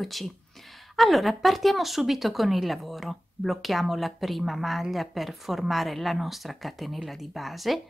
Eccoci. Allora, partiamo subito con il lavoro. Blocchiamo la prima maglia per formare la nostra catenella di base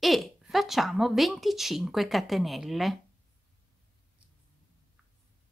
e facciamo 25 catenelle.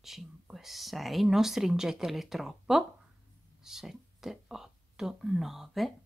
5, 6, non stringetele troppo. 7, 8, 9,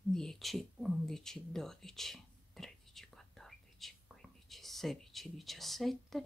10, 11, 12, 13, 14, 15, 16, 17,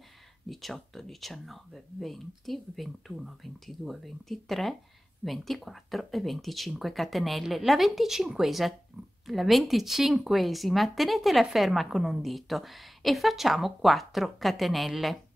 18, 19, 20, 21, 22, 23, 24 e 25 catenelle. La venticinquesa, la venticinquesima tenetela ferma con un dito e facciamo 4 catenelle.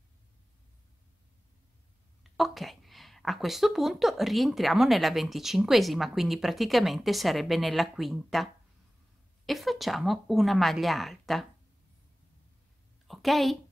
Ok, a questo punto rientriamo nella venticinquesima, quindi praticamente sarebbe nella quinta e facciamo una maglia alta. Ok?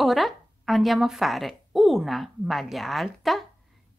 Ora andiamo a fare una maglia alta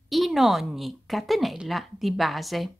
in ogni catenella di base.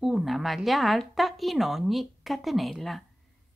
Una maglia alta in ogni catenella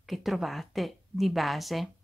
che trovate di base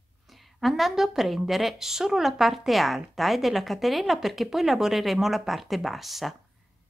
andando a prendere solo la parte alta e della catenella perché poi lavoreremo la parte bassa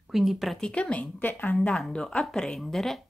quindi praticamente andando a prendere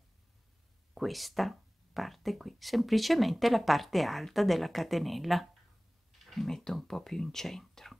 questa parte qui semplicemente la parte alta della catenella. Mi metto un po più in centro.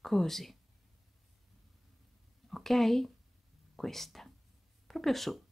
Così. Ok? Questa. Proprio su.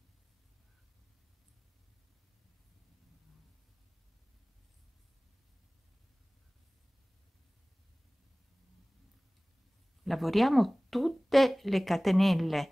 Lavoriamo tutte le catenelle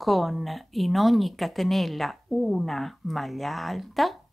con in ogni catenella una maglia alta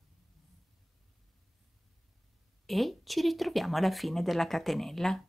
e ci ritroviamo alla fine della catenella.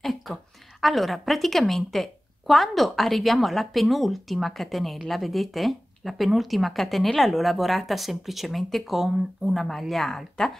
Ecco, allora praticamente quando arriviamo alla penultima catenella, vedete? La penultima catenella l'ho lavorata semplicemente con una maglia alta.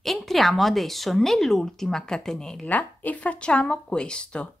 Entriamo adesso nell'ultima catenella e facciamo questo.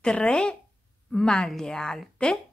3 maglie alte.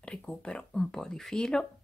Recupero un po di filo.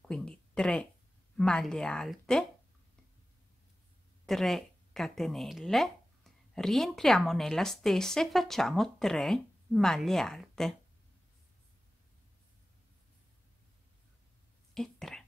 Quindi 3 maglie alte 3 catenelle. Rientriamo nella stessa e facciamo 3 maglie alte. E 3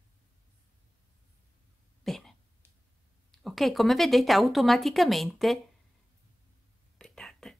ok come vedete automaticamente aspettate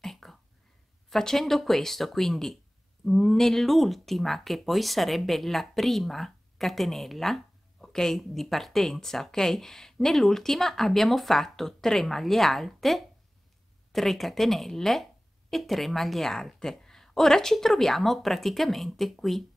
ecco facendo questo quindi nell'ultima che poi sarebbe la prima catenella ok di partenza ok nell'ultima abbiamo fatto 3 maglie alte 3 catenelle e 3 maglie alte. Ora ci troviamo praticamente qui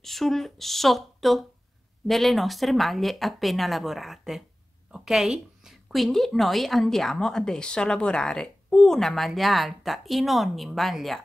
sul sotto delle nostre maglie appena lavorate ok? Quindi noi andiamo adesso a lavorare una maglia alta in ogni maglia.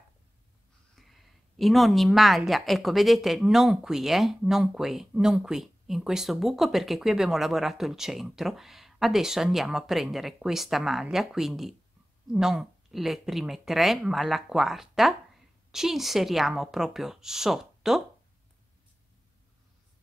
In ogni maglia ecco vedete non qui eh non qui non qui in questo buco perché qui abbiamo lavorato il centro. Adesso andiamo a prendere questa maglia quindi non le prime tre ma la quarta. Ci inseriamo proprio sotto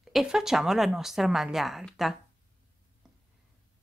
e facciamo la nostra maglia alta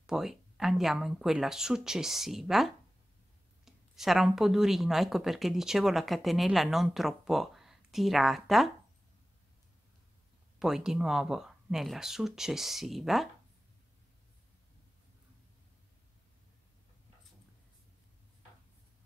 poi andiamo in quella successiva. Sarà un po' durino ecco perché dicevo la catenella non troppo tirata. Poi di nuovo nella successiva.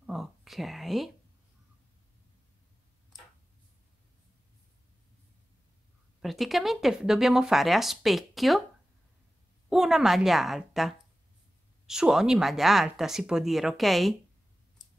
Ok. Praticamente dobbiamo fare a specchio una maglia alta. Su ogni maglia alta si può dire ok?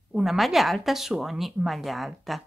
Una maglia alta su ogni maglia alta.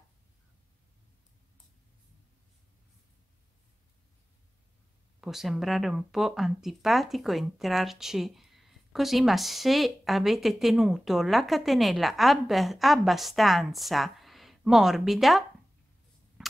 Può sembrare un po antipatico entrarci così ma se avete tenuto la catenella ab abbastanza morbida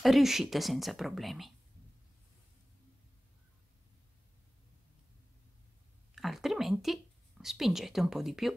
riuscite senza problemi altrimenti spingete un po' di più.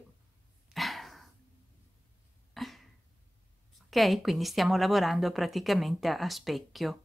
Ok quindi stiamo lavorando praticamente a, specchio.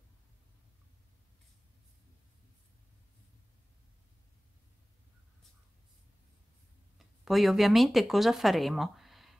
Poi ovviamente cosa faremo?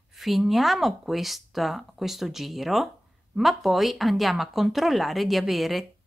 Finiamo questa, questo giro ma poi andiamo a controllare di avere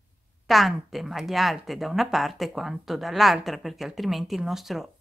tante maglie alte da una parte quanto dall'altra perché altrimenti il nostro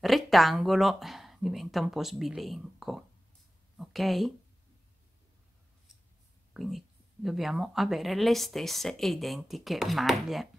rettangolo diventa un po' sbilenco ok? Quindi dobbiamo avere le stesse e identiche maglie.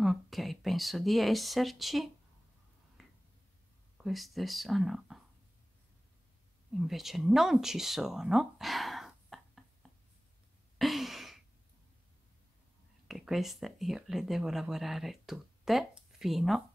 Ok penso di esserci queste sono invece non ci sono. Che queste io le devo lavorare tutte fino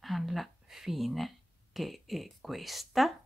alla fine che è questa.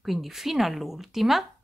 Quindi fino all'ultima.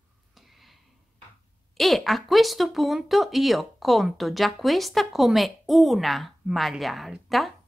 E a questo punto io conto già questa come una maglia alta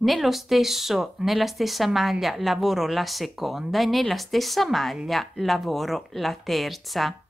nello stesso nella stessa maglia lavoro la seconda e nella stessa maglia lavoro la terza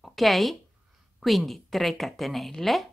ok? Quindi 3 catenelle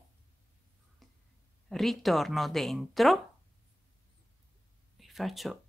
ritorno dentro vi faccio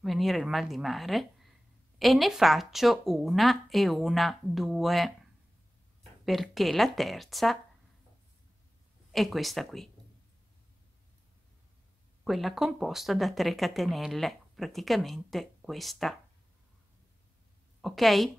venire il mal di mare e ne faccio una e una due perché la terza è questa qui quella composta da 3 catenelle praticamente questa. Ok?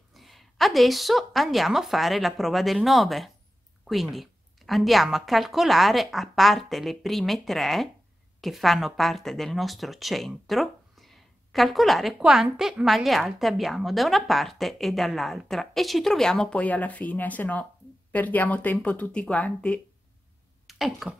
Adesso andiamo a fare la prova del 9 quindi andiamo a calcolare a parte le prime tre che fanno parte del nostro centro calcolare quante maglie alte abbiamo da una parte e dall'altra. E ci troviamo poi alla fine se no perdiamo tempo tutti quanti. Ecco,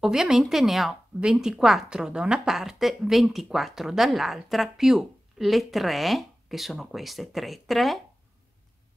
ovviamente ne ho 24 da una parte, 24 dall'altra, più le 3, che sono queste 3, 3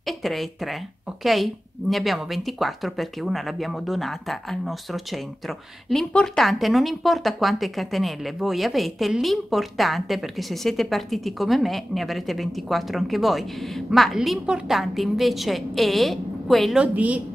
e 3 e 3, ok? Ne abbiamo 24 perché una l'abbiamo donata al nostro centro. L'importante, non importa quante catenelle voi avete, l'importante, perché se siete partiti come me ne avrete 24 anche voi, ma l'importante invece è quello di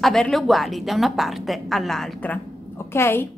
averle uguali da una parte all'altra ok?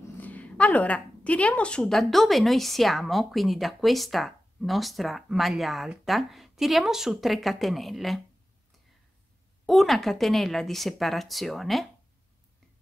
Allora tiriamo su da dove noi siamo quindi da questa nostra maglia alta tiriamo su 3 catenelle. Una catenella di separazione.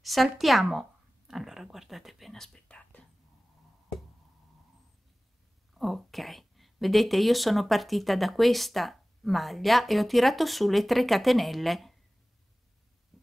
Saltiamo. Allora guardate bene aspettate. Ok. Vedete io sono partita da questa maglia e ho tirato su le 3 catenelle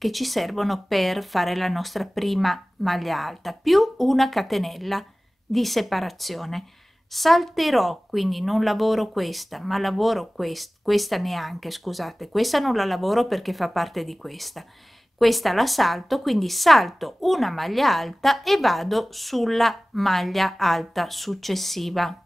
che ci servono per fare la nostra prima maglia alta più una catenella di separazione. Salterò quindi non lavoro questa ma lavoro quest questa neanche scusate questa non la lavoro perché fa parte di questa. Questa la salto quindi salto una maglia alta e vado sulla maglia alta successiva.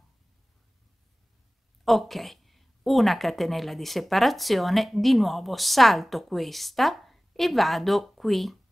Ok una catenella di separazione di nuovo salto questa e vado qui.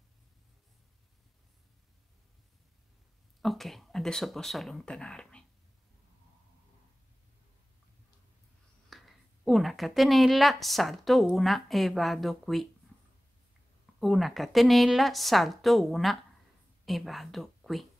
Ok adesso posso allontanarmi. Una catenella salto una e vado qui. Una catenella salto una e vado qui.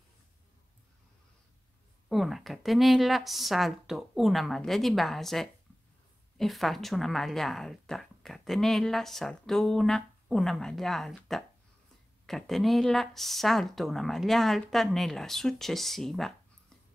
Una catenella salto una maglia di base e faccio una maglia alta. Catenella salto una una maglia alta. Catenella salto una maglia alta nella successiva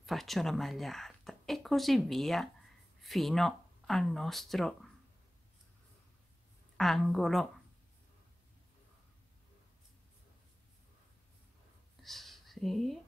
faccio la maglia alta e così via fino al nostro angolo. Sì,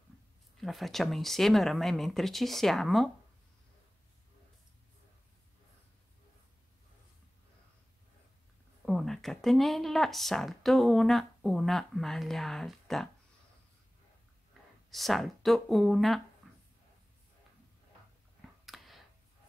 la facciamo insieme oramai mentre ci siamo una catenella salto una una maglia alta. Salto una.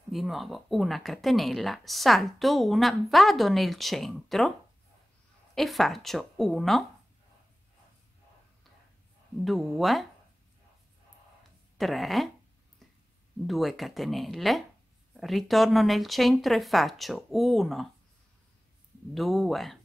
Di nuovo una catenella salto una vado nel centro e faccio 1 2 3 2 catenelle ritorno nel centro e faccio 1 2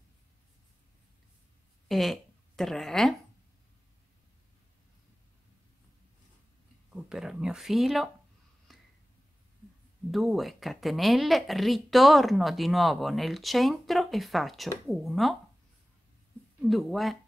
e 3 recupero il mio filo. 2 catenelle. Ritorno di nuovo nel centro e faccio 1 2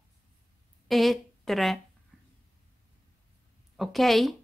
e 3 ok?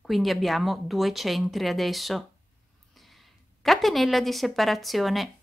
Quindi abbiamo due centri adesso. Catenella di separazione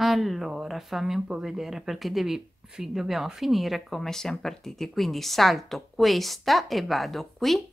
allora fammi un po vedere perché devi fi dobbiamo finire come siamo partiti. Quindi salto questa e vado qui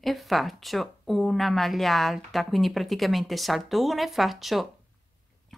e faccio una maglia alta. Quindi praticamente salto una e faccio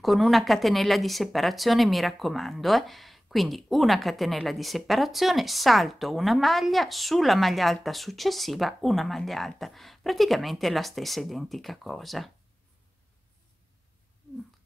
con una catenella di separazione mi raccomando eh? quindi una catenella di separazione salto una maglia sulla maglia alta successiva una maglia alta. Praticamente la stessa identica cosa.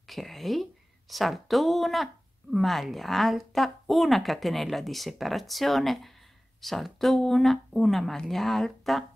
Ok salto una maglia alta una catenella di separazione salto una una maglia alta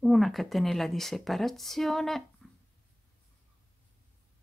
una catenella di separazione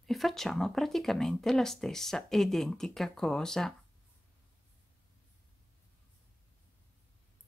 e facciamo praticamente la stessa identica cosa.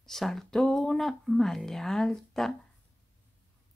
Salto una maglia alta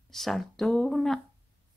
salto una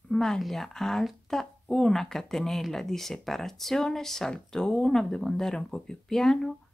maglia alta una catenella di separazione salto una devo andare un po più piano.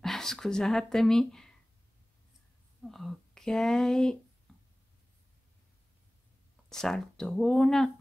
Scusatemi. Ok. Salto una.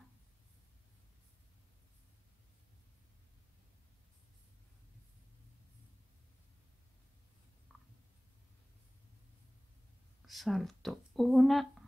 Salto una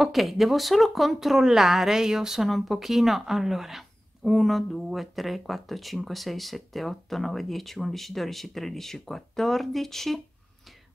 ok devo solo controllare io sono un pochino allora 1 2 3 4 5 6 7 8 9 10 11 12 13 14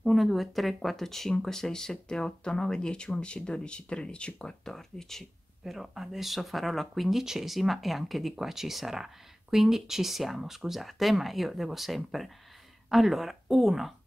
1 2 3 4 5 6 7 8 9 10 11 12 13 14 però adesso farò la quindicesima e anche di qua ci sarà. Quindi ci siamo scusate ma io devo sempre. Allora 1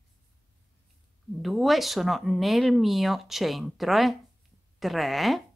2 sono nel mio centro eh? 3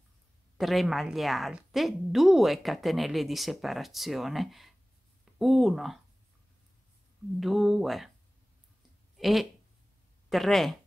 3 maglie alte 2 catenelle di separazione 1 2 e 3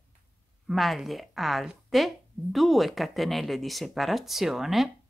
maglie alte 2 catenelle di separazione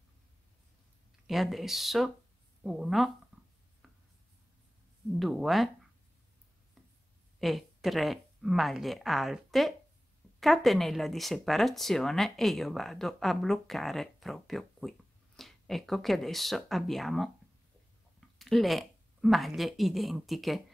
e adesso 1 2 e 3 maglie alte catenella di separazione e io vado a bloccare proprio qui. Ecco che adesso abbiamo le maglie identiche.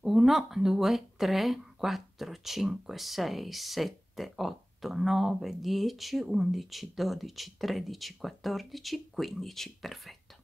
1 2 3 4 5 6 7 8 9 10 11 12 13 14 15 perfetto.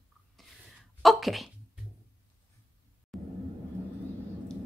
Ok.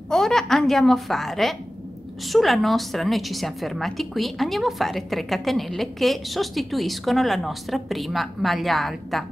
Ora andiamo a fare sulla nostra noi ci siamo fermati qui andiamo a fare 3 catenelle che sostituiscono la nostra prima maglia alta.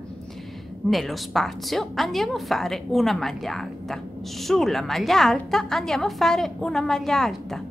Nello spazio andiamo a fare una maglia alta. Sulla maglia alta andiamo a fare una maglia alta.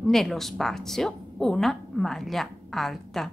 Nello spazio una maglia alta.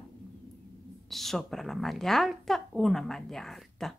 Sopra la maglia alta una maglia alta.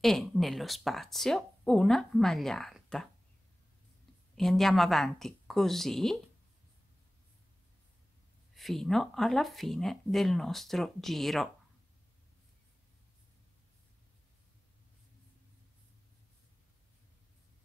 E nello spazio una maglia alta e andiamo avanti così fino alla fine del nostro giro.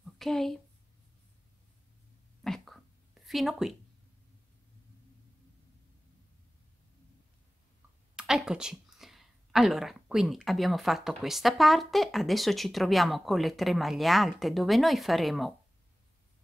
Ok? Ecco fino qui. Eccoci. Allora quindi abbiamo fatto questa parte adesso ci troviamo con le tre maglie alte dove noi faremo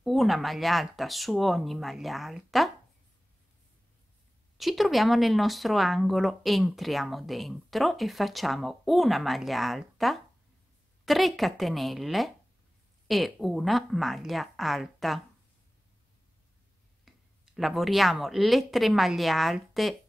una maglia alta su ogni maglia alta ci troviamo nel nostro angolo entriamo dentro e facciamo una maglia alta 3 catenelle e una maglia alta. Lavoriamo le tre maglie alte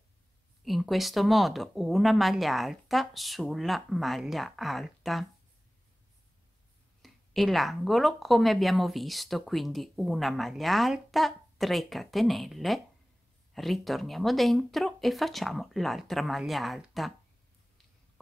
in questo modo una maglia alta sulla maglia alta e l'angolo come abbiamo visto quindi una maglia alta 3 catenelle ritorniamo dentro e facciamo l'altra maglia alta.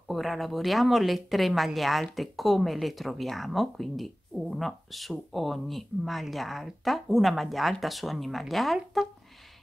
Ora lavoriamo le tre maglie alte come le troviamo quindi uno su ogni maglia alta una maglia alta su ogni maglia alta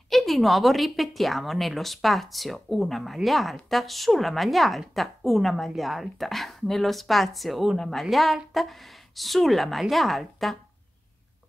e di nuovo ripetiamo nello spazio una maglia alta sulla maglia alta una maglia alta nello spazio una maglia alta sulla maglia alta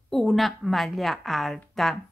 una maglia alta.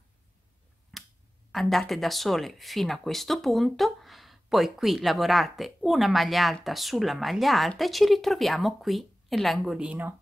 Andate da sole fino a questo punto poi qui lavorate una maglia alta sulla maglia alta e ci ritroviamo qui nell'angolino.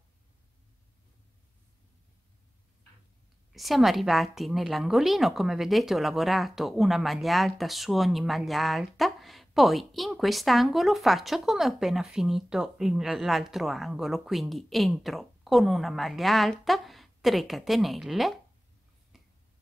Siamo arrivati nell'angolino come vedete ho lavorato una maglia alta su ogni maglia alta poi in quest'angolo faccio come ho appena finito l'altro angolo quindi entro con una maglia alta 3 catenelle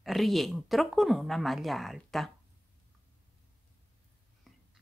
rientro con una maglia alta.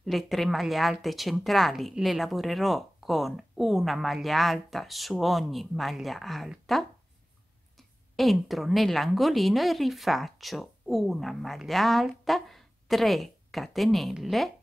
Le tre maglie alte centrali le lavorerò con una maglia alta su ogni maglia alta entro nell'angolino e rifaccio una maglia alta 3 catenelle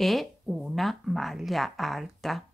e una maglia alta.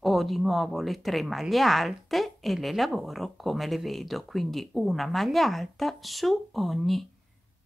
Ho di nuovo le tre maglie alte e le lavoro come le vedo quindi una maglia alta su ogni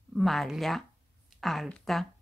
maglia alta.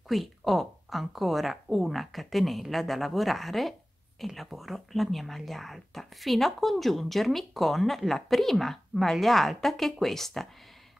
Qui ho ancora una catenella da lavorare e lavoro la mia maglia alta fino a congiungermi con la prima maglia alta che è questa.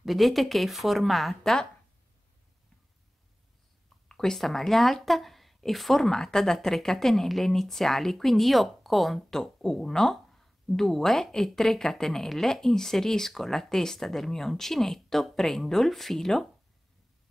Vedete che è formata questa maglia alta è formata da 3 catenelle iniziali. Quindi io conto 1 2 e 3 catenelle inserisco la testa del mio uncinetto prendo il filo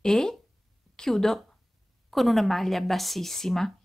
e chiudo con una maglia bassissima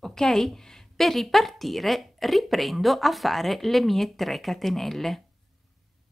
ok? Per ripartire riprendo a fare le mie 3 catenelle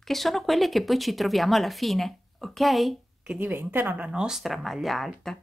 che sono quelle che poi ci troviamo alla fine ok? Che diventano la nostra maglia alta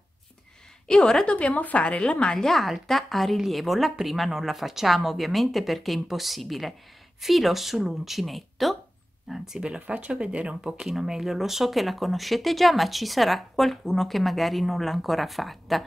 e ora dobbiamo fare la maglia alta a rilievo. La prima non la facciamo ovviamente perché è impossibile. Filo sull'uncinetto anzi ve la faccio vedere un pochino meglio. Lo so che la conoscete già ma ci sarà qualcuno che magari non l'ha ancora fatta.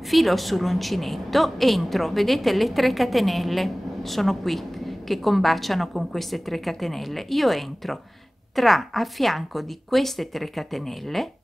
Filo sull'uncinetto entro vedete le tre catenelle? Sono qui che combaciano con queste tre catenelle. Io entro tra a fianco di queste tre catenelle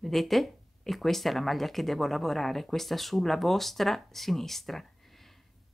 vedete e questa è la maglia che devo lavorare questa sulla vostra sinistra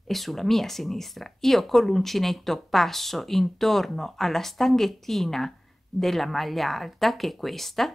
e sulla mia sinistra io con l'uncinetto passo intorno alla stanghettina della maglia alta che è questa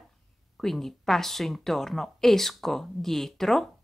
quindi passo intorno esco dietro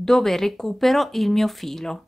dove recupero il mio filo.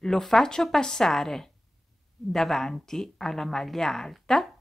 Lo faccio passare davanti alla maglia alta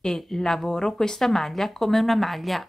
e lavoro questa maglia come una maglia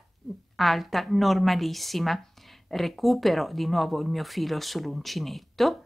alta normalissima. Recupero di nuovo il mio filo sull'uncinetto,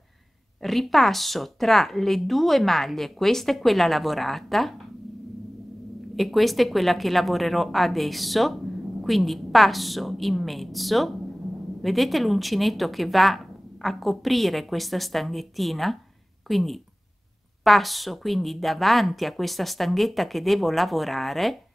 ripasso tra le due maglie, questa è quella lavorata e questa è quella che lavorerò adesso, quindi passo in mezzo. Vedete l'uncinetto che va a coprire questa stanghettina? Quindi passo quindi davanti a questa stanghetta che devo lavorare.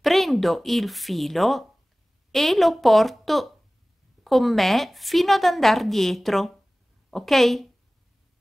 Prendo il filo e lo porto con me fino ad andare dietro ok?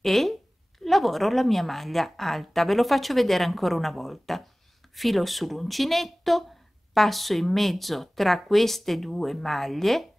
E lavoro la mia maglia alta. Ve lo faccio vedere ancora una volta. Filo sull'uncinetto passo in mezzo tra queste due maglie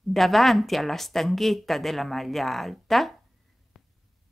davanti alla stanghetta della maglia alta,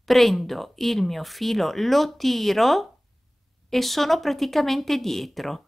prendo il mio filo, lo tiro e sono praticamente dietro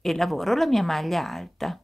e lavoro la mia maglia alta.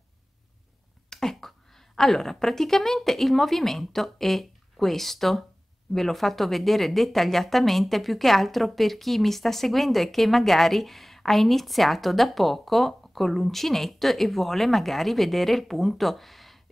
Ecco, allora praticamente il movimento è questo. Ve l'ho fatto vedere dettagliatamente più che altro per chi mi sta seguendo e che magari ha iniziato da poco con l'uncinetto e vuole magari vedere il punto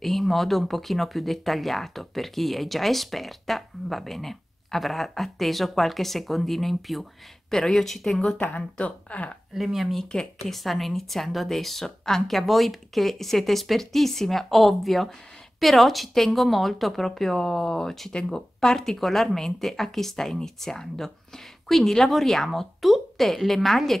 in modo un pochino più dettagliato. Per chi è già esperta va bene avrà atteso qualche secondino in più, però io ci tengo tanto alle mie amiche che stanno iniziando adesso, anche a voi che siete espertissime, ovvio, però ci tengo molto proprio, ci tengo particolarmente a chi sta iniziando. Quindi lavoriamo tutte le maglie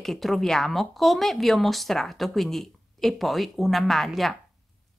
che troviamo come vi ho mostrato, quindi e poi una maglia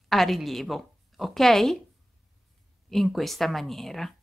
a rilievo, ok? In questa maniera.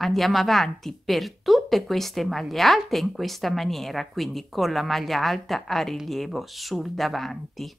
Andiamo avanti per tutte queste maglie alte in questa maniera, quindi con la maglia alta a rilievo sul davanti,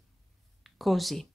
così.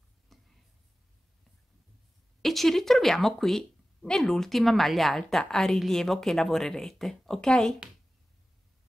E ci ritroviamo qui nell'ultima maglia alta a rilievo che lavorerete, ok?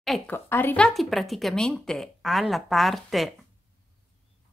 Ecco, arrivati praticamente alla parte,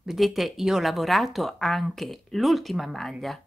vedete io ho lavorato anche l'ultima maglia,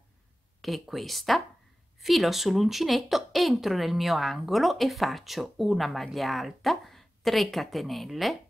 che è questa, filo sull'uncinetto, entro nel mio angolo e faccio una maglia alta, 3 catenelle,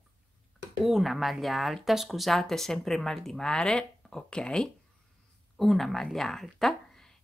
una maglia alta, scusate sempre il mal di mare, ok, una maglia alta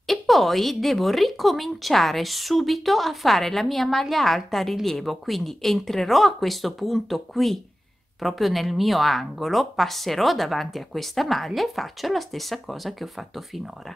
e poi devo ricominciare subito a fare la mia maglia alta a rilievo, quindi entrerò a questo punto qui proprio nel mio angolo, passerò davanti a questa maglia e faccio la stessa cosa che ho fatto finora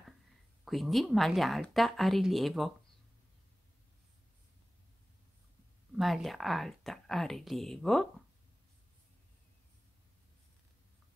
quindi maglia alta a rilievo. Maglia alta a rilievo.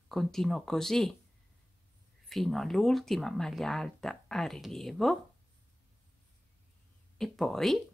Continuo così fino all'ultima maglia alta a rilievo. E poi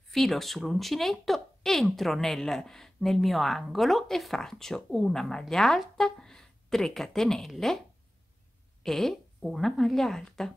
filo sull'uncinetto entro nel, nel mio angolo e faccio una maglia alta 3 catenelle e una maglia alta.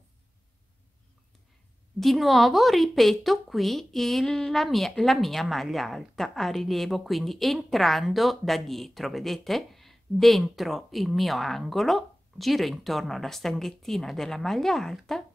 Di nuovo ripeto qui il, la, mia, la mia maglia alta a rilievo quindi entrando da dietro vedete? Dentro il mio angolo giro intorno alla stanghettina della maglia alta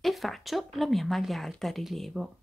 e faccio la mia maglia alta a rilievo.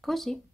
Così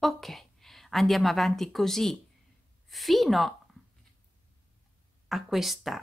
ok andiamo avanti così fino a questa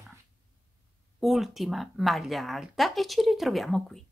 ultima maglia alta e ci ritroviamo qui.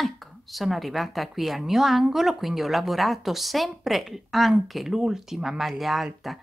Ecco sono arrivata qui al mio angolo quindi ho lavorato sempre anche l'ultima maglia alta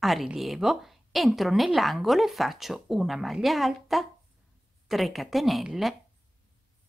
a rilievo entro nell'angolo e faccio una maglia alta 3 catenelle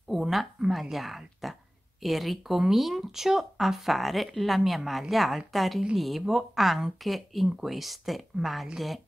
una maglia alta e ricomincio a fare la mia maglia alta a rilievo anche in queste maglie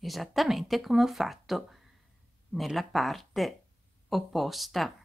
esattamente come ho fatto nella parte opposta.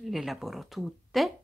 Le lavoro tutte.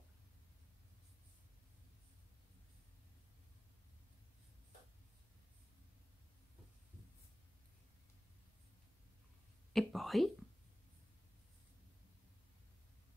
E poi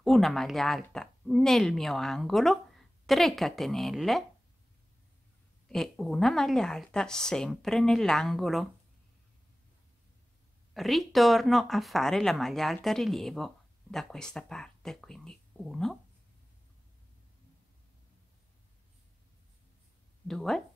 una maglia alta nel mio angolo 3 catenelle e una maglia alta sempre nell'angolo. Ritorno a fare la maglia alta rilievo da questa parte quindi 1 2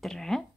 3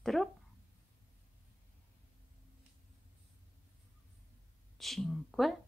4 5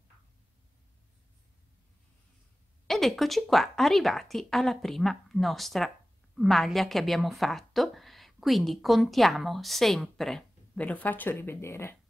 ed eccoci qua arrivati alla prima nostra maglia che abbiamo fatto. Quindi contiamo sempre ve lo faccio rivedere.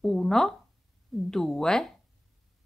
1 2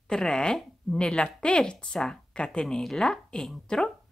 3 nella terza catenella entro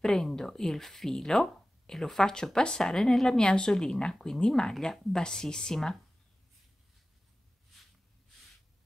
prendo il filo e lo faccio passare nella mia asolina quindi maglia bassissima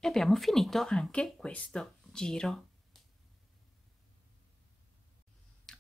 abbiamo finito anche questo giro.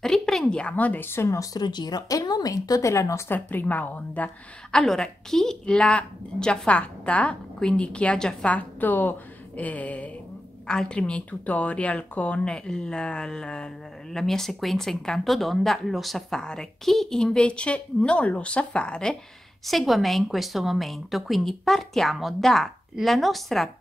Riprendiamo adesso il nostro giro. È il momento della nostra prima onda. Allora chi l'ha già fatta quindi chi ha già fatto eh, altri miei tutorial con la, la, la mia sequenza in canto d'onda lo sa fare. Chi invece non lo sa fare segua me in questo momento. Quindi partiamo dalla nostra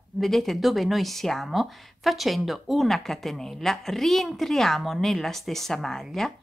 vedete dove noi siamo facendo una catenella rientriamo nella stessa maglia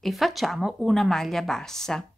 e facciamo una maglia bassa.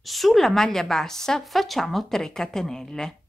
Sulla maglia bassa facciamo 3 catenelle.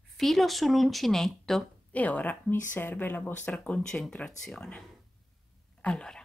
Filo sull'uncinetto e ora mi serve la vostra concentrazione. Allora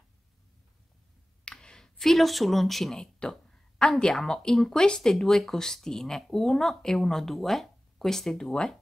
filo sull'uncinetto. Andiamo in queste due costine 1 e 1 2 queste due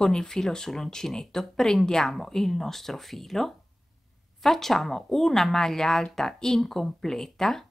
con il filo sull'uncinetto prendiamo il nostro filo facciamo una maglia alta incompleta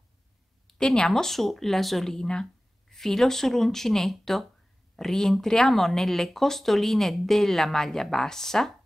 teniamo su l'asolina filo sull'uncinetto rientriamo nelle costoline della maglia bassa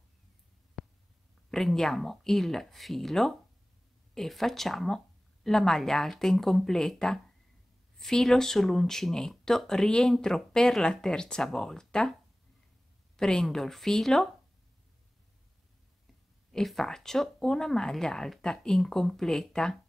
prendiamo il filo e facciamo la maglia alta incompleta. Filo sull'uncinetto rientro per la terza volta prendo il filo e faccio una maglia alta incompleta.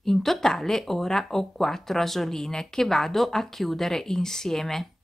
In totale ora ho 4 asoline che vado a chiudere insieme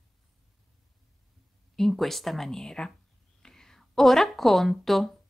in questa maniera. Ora conto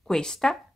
questa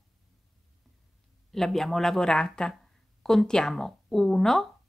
l'abbiamo lavorata. Contiamo 1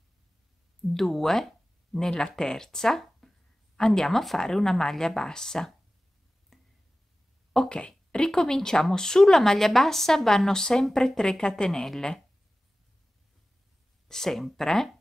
2 nella terza andiamo a fare una maglia bassa. Ok ricominciamo. Sulla maglia bassa vanno sempre 3 catenelle. Sempre.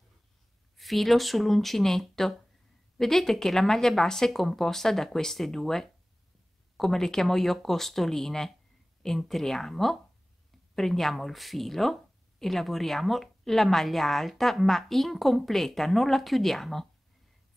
Filo sull'uncinetto. Vedete che la maglia bassa è composta da queste due come le chiamo io costoline. Entriamo prendiamo il filo e lavoriamo la maglia alta ma incompleta non la chiudiamo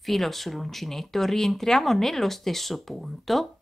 filo sull'uncinetto rientriamo nello stesso punto.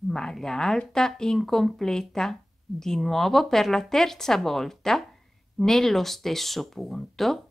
Maglia alta incompleta di nuovo per la terza volta nello stesso punto.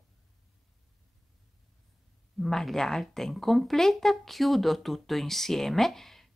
Maglia alta incompleta chiudo tutto insieme.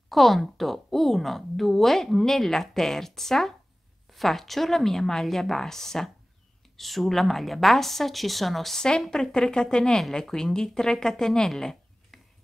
Conto 1 2 nella terza faccio la mia maglia bassa sulla maglia bassa ci sono sempre 3 catenelle quindi 3 catenelle.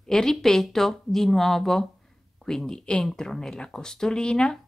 E ripeto di nuovo quindi entro nella costolina.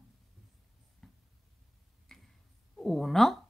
1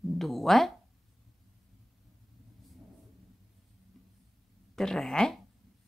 2 3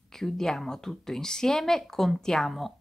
chiudiamo tutto insieme contiamo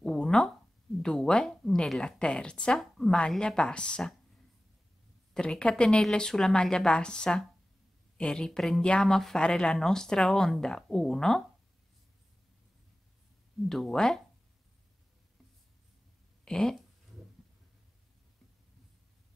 1 2 nella terza maglia bassa. 3 catenelle sulla maglia bassa. E riprendiamo a fare la nostra onda. 1 2 e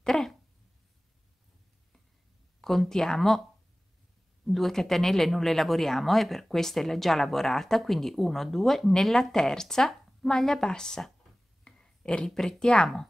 3 contiamo 2 catenelle non le lavoriamo e eh, per questa è già lavorata quindi 1 2 nella terza maglia bassa e ripetiamo.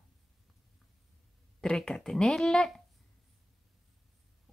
3 catenelle.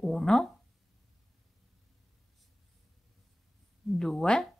1 2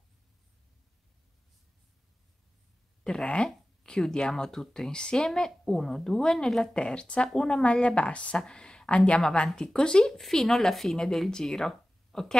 3 chiudiamo tutto insieme. 1 2 nella terza. Una maglia bassa. Andiamo avanti così fino alla fine del giro. Ok?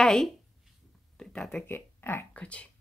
Aspettate che eccoci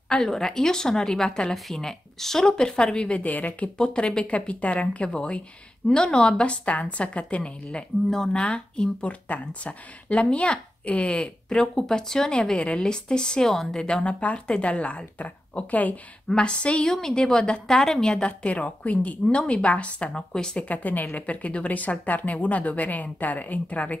allora, io sono arrivata alla fine solo per farvi vedere che potrebbe capitare anche a voi. Non ho abbastanza catenelle, non ha importanza. La mia eh, preoccupazione è avere le stesse onde da una parte e dall'altra, ok? Ma se io mi devo adattare, mi adatterò, quindi non mi bastano queste catenelle perché dovrei saltarne una, dovrei entrare, entrare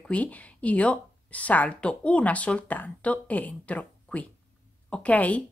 qui. Io salto una soltanto e entro qui, ok?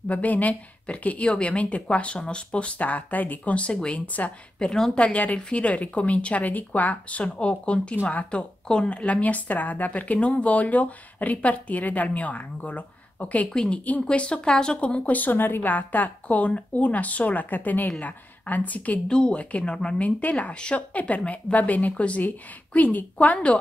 Va bene? perché io ovviamente qua sono spostata e di conseguenza per non tagliare il filo e ricominciare di qua son, ho continuato con la mia strada perché non voglio ripartire dal mio angolo. Ok? Quindi in questo caso comunque sono arrivata con una sola catenella anziché due che normalmente lascio e per me va bene così. Quindi quando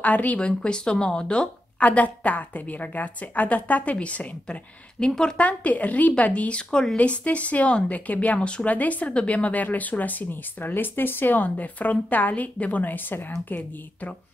arrivo in questo modo adattatevi ragazze adattatevi sempre. L'importante ribadisco le stesse onde che abbiamo sulla destra dobbiamo averle sulla sinistra. Le stesse onde frontali devono essere anche dietro.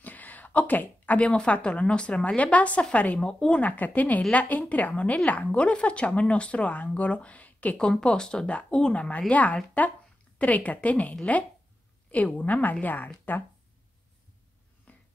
Ok abbiamo fatto la nostra maglia bassa faremo una catenella entriamo nell'angolo e facciamo il nostro angolo che è composto da una maglia alta 3 catenelle e una maglia alta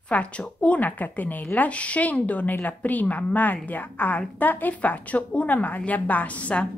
faccio una catenella scendo nella prima maglia alta e faccio una maglia bassa.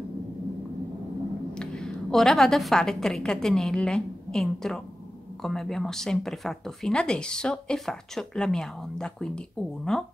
Ora vado a fare 3 catenelle. Entro come abbiamo sempre fatto fino adesso e faccio la mia onda. Quindi 1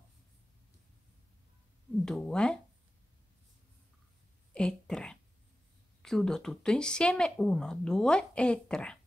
2 e 3 chiudo tutto insieme 1 2 e 3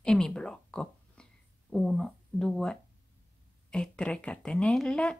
e mi blocco. 1 2 e 3 catenelle.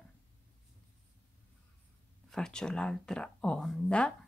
Faccio l'altra onda.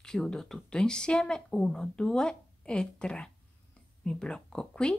Chiudo tutto insieme. 1 2 e 3 mi blocco qui.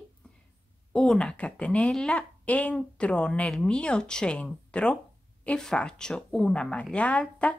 Una catenella entro nel mio centro e faccio una maglia alta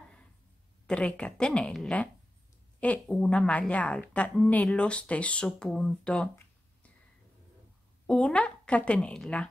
3 catenelle e una maglia alta nello stesso punto una catenella.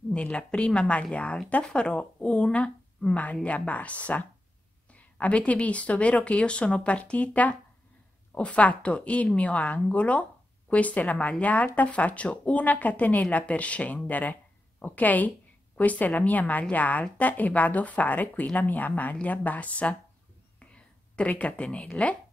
Nella prima maglia alta farò una maglia bassa. Avete visto vero che io sono partita? Ho fatto il mio angolo questa è la maglia alta faccio una catenella per scendere ok? Questa è la mia maglia alta e vado a fare qui la mia maglia bassa. 3 catenelle.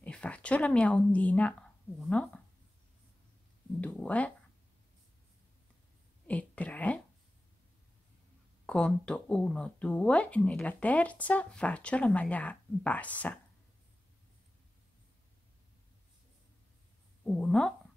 E faccio la mia ondina. 1 2 e 3 conto 1 2 e nella terza faccio la maglia bassa. 1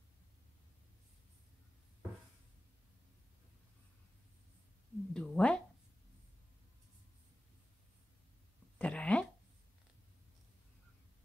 2 3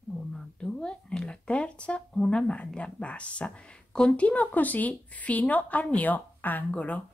1 2 nella terza una maglia bassa continuo così fino al mio angolo.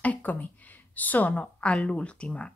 Eccomi. Sono all'ultima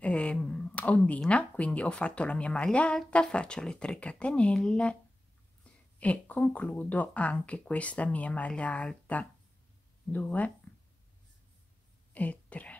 eh, ondina quindi ho fatto la mia maglia alta faccio le 3 catenelle e concludo anche questa mia maglia alta. 2 e 3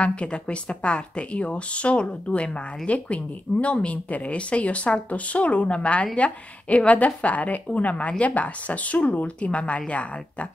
anche da questa parte io ho solo due maglie quindi non mi interessa io salto solo una maglia e vado a fare una maglia bassa sull'ultima maglia alta.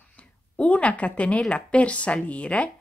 Una catenella per salire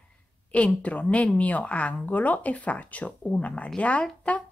entro nel mio angolo e faccio una maglia alta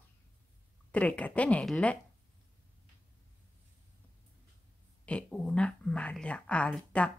3 catenelle e una maglia alta.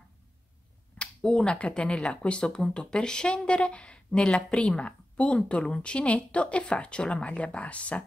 Una catenella a questo punto per scendere nella prima punto l'uncinetto e faccio la maglia bassa.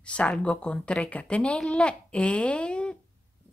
Salgo con 3 catenelle e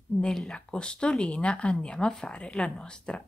nella costolina andiamo a fare la nostra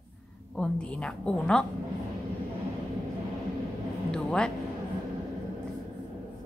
ondina. 1 2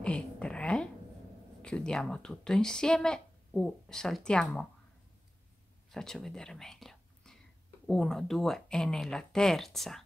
e 3 chiudiamo tutto insieme. Saltiamo. Faccio vedere meglio. 1 2 e nella terza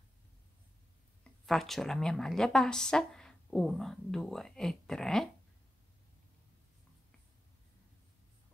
faccio la mia maglia bassa 1 2 e 3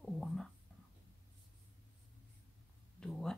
1 2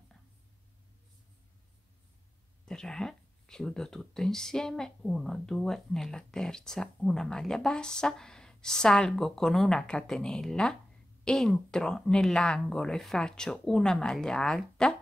3 chiudo tutto insieme 1 2 nella terza una maglia bassa. Salgo con una catenella entro nell'angolo e faccio una maglia alta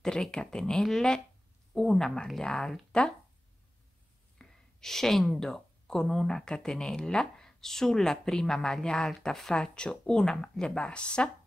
3 catenelle una maglia alta scendo con una catenella sulla prima maglia alta faccio una maglia bassa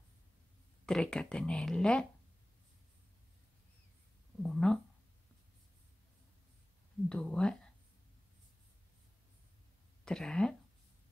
3 catenelle 1 2 3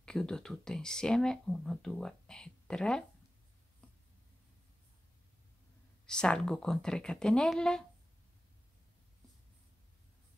chiudo tutto insieme 1 2 e 3 salgo con 3 catenelle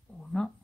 1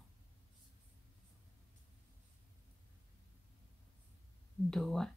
2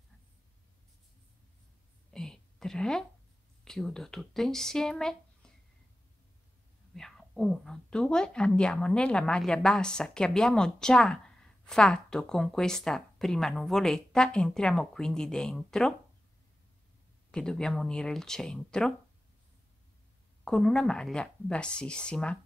e 3 chiudo tutto insieme. Abbiamo 1 2 andiamo nella maglia bassa che abbiamo già fatto con questa prima nuvoletta. Entriamo quindi dentro che dobbiamo unire il centro con una maglia bassissima.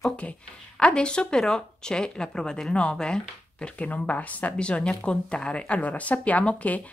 Ok adesso però c'è la prova del 9 eh? Perché non basta bisogna contare. Allora sappiamo che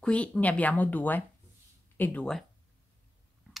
qui ne abbiamo due e due.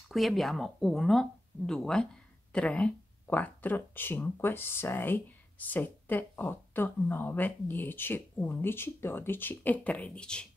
Qui abbiamo 1 2 3 4 5 6 7 8 9 10 11 12 e 13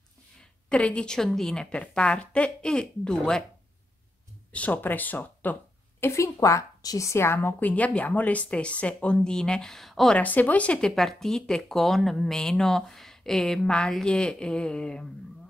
13 ondine per parte e 2 sopra e sotto e fin qua ci siamo quindi abbiamo le stesse ondine. Ora se voi siete partite con meno eh, maglie eh,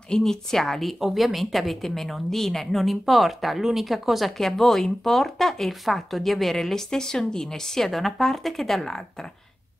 iniziali ovviamente avete meno ondine. Non importa l'unica cosa che a voi importa è il fatto di avere le stesse ondine sia da una parte che dall'altra.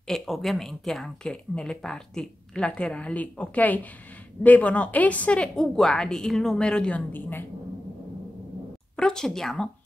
E ovviamente anche nelle parti laterali ok? Devono essere uguali il numero di ondine. Procediamo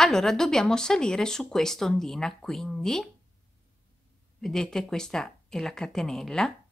allora dobbiamo salire su questa ondina quindi vedete questa è la catenella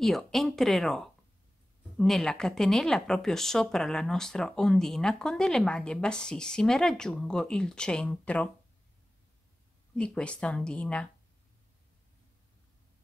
io entrerò nella catenella proprio sopra la nostra ondina con delle maglie bassissime raggiungo il centro di questa ondina.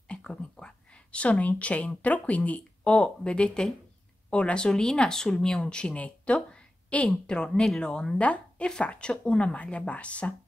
Eccomi qua. Sono in centro quindi ho vedete ho la solina sul mio uncinetto entro nell'onda e faccio una maglia bassa.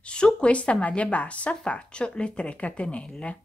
Su questa maglia bassa faccio le 3 catenelle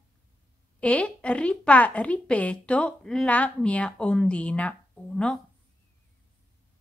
e ripeto la mia ondina. 1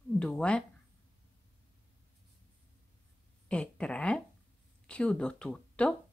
2 e 3 chiudo tutto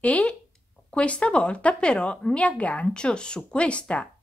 e questa volta però mi aggancio su questa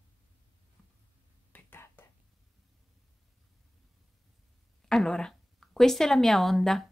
allora questa è la mia onda.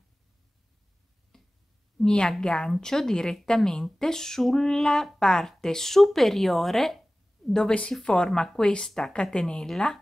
Mi aggancio direttamente sulla parte superiore dove si forma questa catenella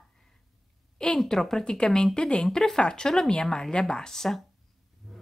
entro praticamente dentro e faccio la mia maglia bassa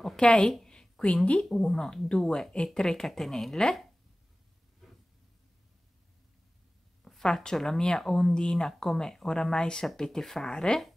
ok? Quindi 1 2 e 3 catenelle. Faccio la mia ondina come oramai sapete fare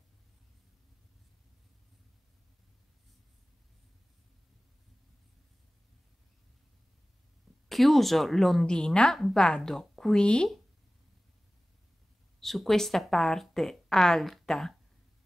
chiuso l'ondina vado qui. Su questa parte alta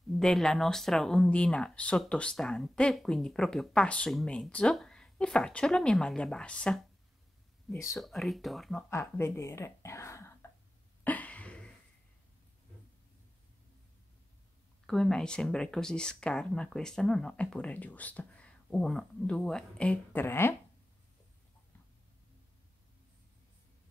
della nostra ondina sottostante quindi proprio passo in mezzo e faccio la mia maglia bassa. Adesso ritorno a vedere. Come mai sembra così scarna questa? No no è pure giusto. 1 2 e 3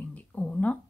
quindi 1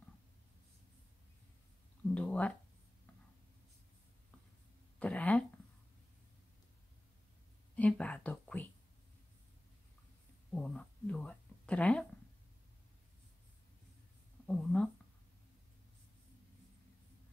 2 3 e vado qui. 1 2 3 1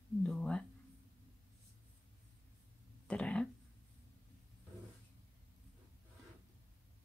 2 3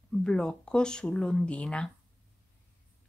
blocco sull'ondina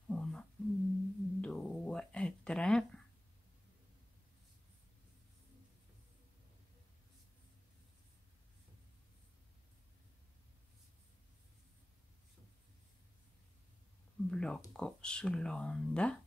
1 2 e 3 blocco sull'onda.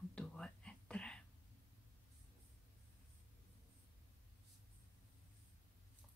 2 e 3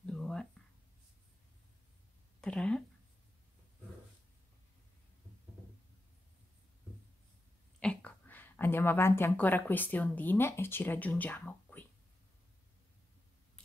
2 3 andiamo avanti ancora queste ondine e ci raggiungiamo qui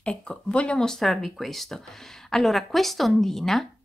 ecco voglio mostrarvi questo allora questa ondina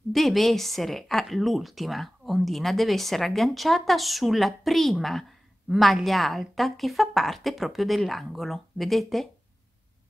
deve essere l'ultima ondina deve essere agganciata sulla prima maglia alta che fa parte proprio dell'angolo, vedete?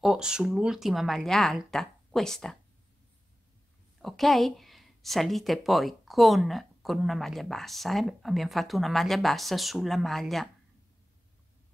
O sull'ultima maglia alta, questa. Ok? Salite poi con, con una maglia bassa, eh? abbiamo fatto una maglia bassa sulla maglia,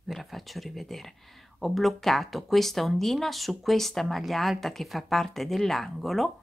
ve la faccio rivedere. Ho bloccato questa ondina su questa maglia alta che fa parte dell'angolo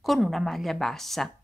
con una maglia bassa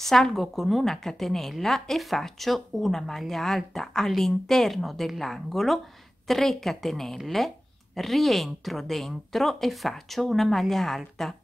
salgo con una catenella e faccio una maglia alta all'interno dell'angolo 3 catenelle rientro dentro e faccio una maglia alta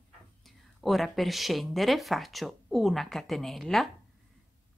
ora per scendere faccio una catenella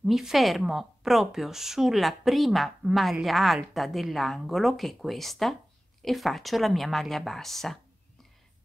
mi fermo proprio sulla prima maglia alta dell'angolo che è questa e faccio la mia maglia bassa.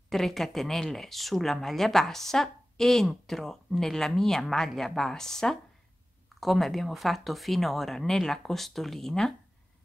3 catenelle sulla maglia bassa entro nella mia maglia bassa come abbiamo fatto finora nella costolina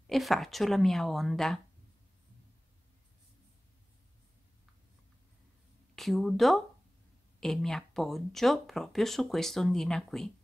e faccio la mia onda. Chiudo e mi appoggio proprio su questa ondina qui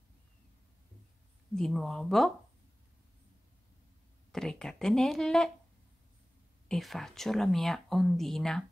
di nuovo. 3 catenelle. E faccio la mia ondina.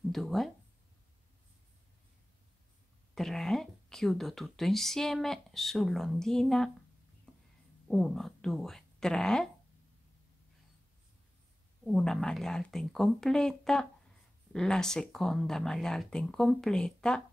2 3 chiudo tutto insieme sull'ondina. 1 2 3 una maglia alta incompleta. La seconda maglia alta incompleta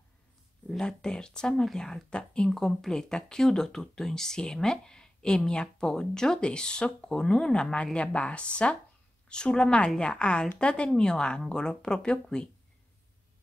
la terza maglia alta incompleta chiudo tutto insieme e mi appoggio adesso con una maglia bassa sulla maglia alta del mio angolo proprio qui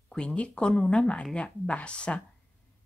quindi con una maglia bassa.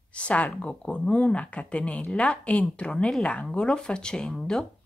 Salgo con una catenella, entro nell'angolo facendo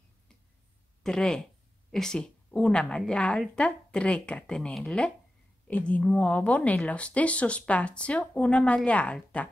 3, eh sì, una maglia alta, 3 catenelle e di nuovo nello stesso spazio una maglia alta.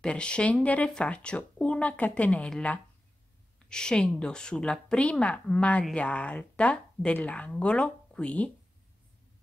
Per scendere faccio una catenella. Scendo sulla prima maglia alta dell'angolo qui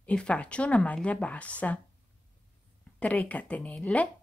e faccio una maglia bassa 3 catenelle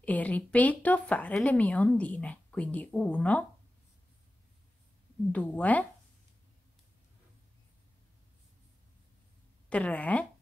e ripeto fare le mie ondine quindi 1 2 3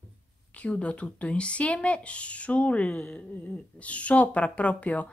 chiudo tutto insieme sul sopra proprio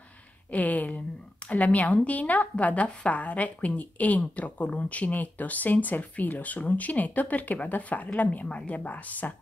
eh, la mia ondina vado a fare quindi entro con l'uncinetto senza il filo sull'uncinetto perché vado a fare la mia maglia bassa.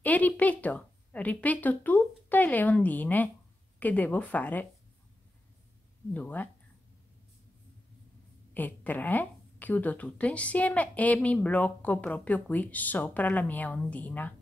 E ripeto ripeto tutte le ondine che devo fare. 2 e 3 chiudo tutto insieme e mi blocco proprio qui sopra la mia ondina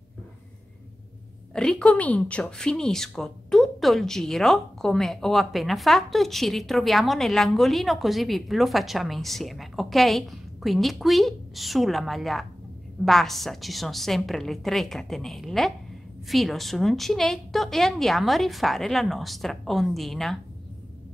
ricomincio finisco tutto il giro come ho appena fatto e ci ritroviamo nell'angolino così vi, lo facciamo insieme ok? Quindi qui sulla maglia bassa ci sono sempre le 3 catenelle filo sull'uncinetto e andiamo a rifare la nostra ondina.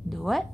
2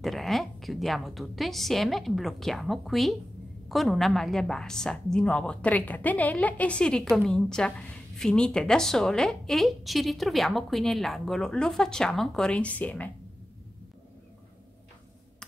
3 chiudiamo tutto insieme e blocchiamo qui con una maglia bassa. Di nuovo 3 catenelle e si ricomincia. Finite da sole e ci ritroviamo qui nell'angolo. Lo facciamo ancora insieme.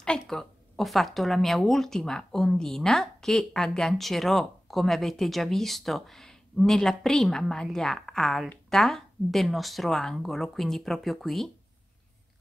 Ecco ho fatto la mia ultima ondina che aggancerò come avete già visto nella prima maglia alta del nostro angolo, quindi proprio qui,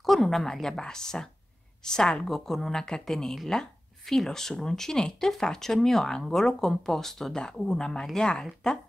con una maglia bassa. Salgo con una catenella, filo sull'uncinetto e faccio il mio angolo composto da una maglia alta,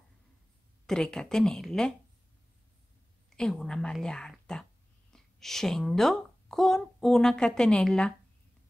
3 catenelle e una maglia alta. Scendo con una catenella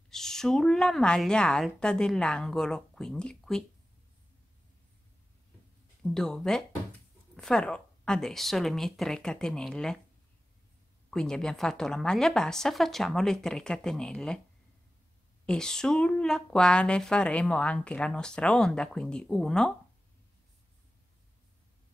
sulla maglia alta dell'angolo, quindi qui dove farò adesso le mie 3 catenelle quindi abbiamo fatto la maglia bassa facciamo le 3 catenelle e sulla quale faremo anche la nostra onda quindi 1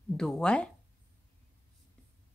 2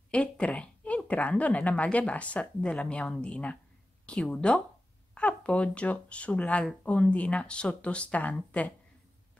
e 3 entrando nella maglia bassa della mia ondina. Chiudo appoggio sulla ondina sottostante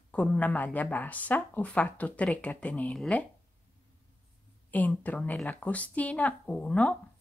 con una maglia bassa ho fatto 3 catenelle entro nella costina 1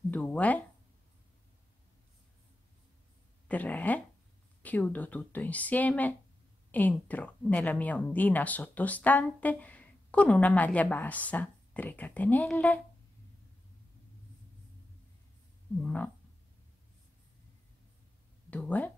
2 3 chiudo tutto insieme entro nella mia ondina sottostante con una maglia bassa 3 catenelle 1 2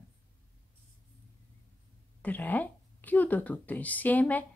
3 chiudo tutto insieme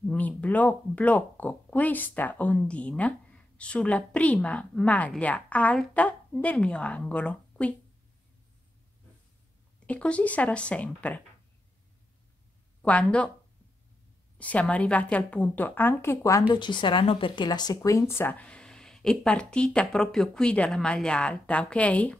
mi blo blocco questa ondina sulla prima maglia alta del mio angolo e così sarà sempre. Quando siamo arrivati al punto anche quando ci saranno perché la sequenza è partita proprio qui dalla maglia alta ok?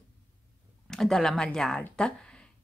Dalla maglia alta.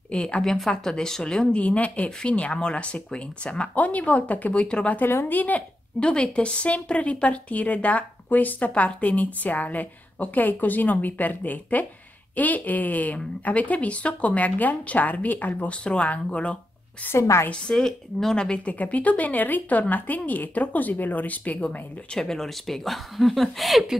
E abbiamo fatto adesso le ondine e finiamo la sequenza. Ma ogni volta che voi trovate le ondine dovete sempre ripartire da questa parte iniziale ok? Così non vi perdete e eh, avete visto come agganciarvi al vostro angolo. Semmai se non avete capito bene ritornate indietro così ve lo rispiego meglio. Cioè ve lo rispiego. Più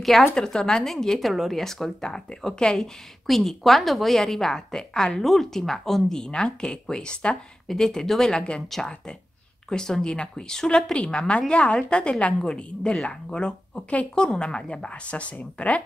che altro tornando indietro lo riascoltate ok? Quindi quando voi arrivate all'ultima ondina che è questa vedete dove l'agganciate questa ondina qui? Sulla prima maglia alta dell'angolino dell'angolo ok? Con una maglia bassa sempre.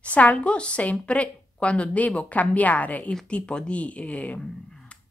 Salgo sempre quando devo cambiare il tipo di eh,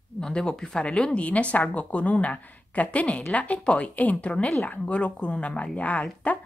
non devo più fare le ondine salgo con una catenella e poi entro nell'angolo con una maglia alta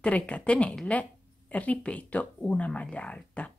3 catenelle ripeto una maglia alta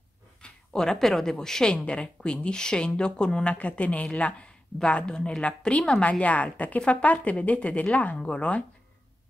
ora però devo scendere quindi scendo con una catenella vado nella prima maglia alta che fa parte vedete dell'angolo eh?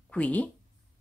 qui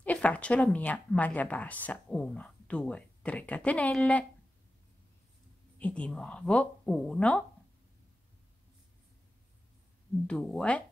e faccio la mia maglia bassa 1 2 3 catenelle e di nuovo 1 2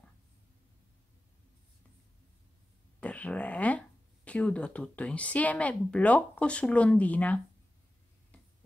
3 chiudo tutto insieme blocco sull'ondina.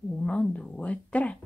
1 2 3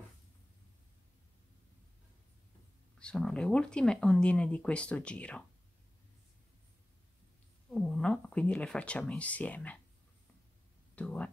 sono le ultime ondine di questo giro. 1 quindi le facciamo insieme. 2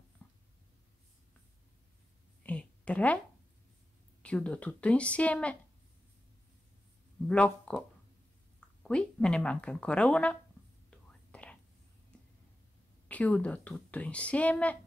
e 3 chiudo tutto insieme blocco qui me ne manca ancora una due tre. Chiudo tutto insieme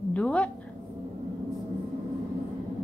due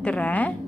tre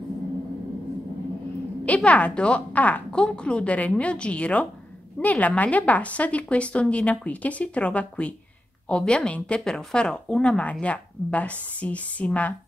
e vado a concludere il mio giro nella maglia bassa di questa ondina qui che si trova qui. Ovviamente però farò una maglia bassissima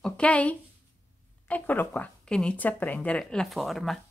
ok? Eccolo qua che inizia a prendere la forma.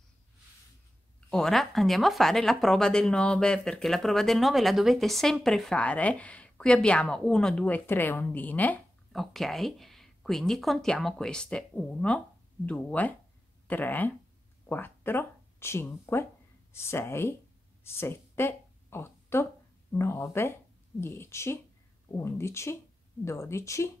Ora andiamo a fare la prova del 9 perché la prova del 9 la dovete sempre fare. Qui abbiamo 1 2 3 ondine ok? Quindi contiamo queste. 1 2 3 4 5 6 7 8 9 10 11 12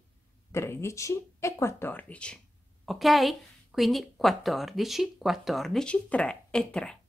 13 e 14 ok? Quindi 14 14 3 e 3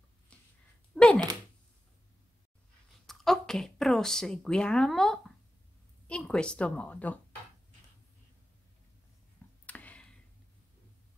bene. Ok proseguiamo in questo modo.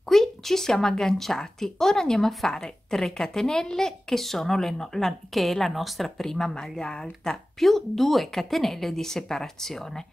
Qui ci siamo agganciati. Ora andiamo a fare 3 catenelle che sono le no la, che è la nostra prima maglia alta più 2 catenelle di separazione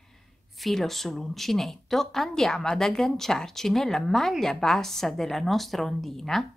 filo sull'uncinetto andiamo ad agganciarci nella maglia bassa della nostra ondina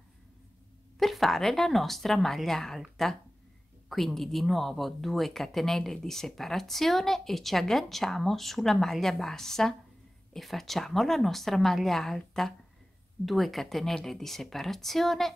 per fare la nostra maglia alta. Quindi di nuovo 2 catenelle di separazione e ci agganciamo sulla maglia bassa e facciamo la nostra maglia alta. 2 catenelle di separazione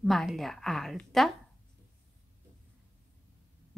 maglia alta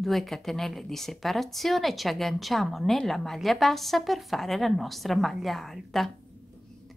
2 catenelle di separazione ci agganciamo nella maglia bassa per fare la nostra maglia alta.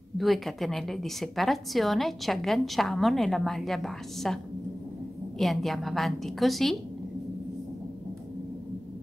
2 catenelle di separazione ci agganciamo nella maglia bassa. E andiamo avanti così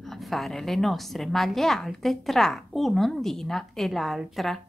a fare le nostre maglie alte tra un'ondina e l'altra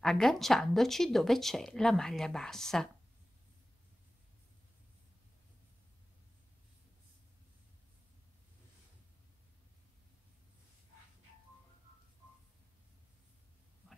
agganciandoci dove c'è la maglia bassa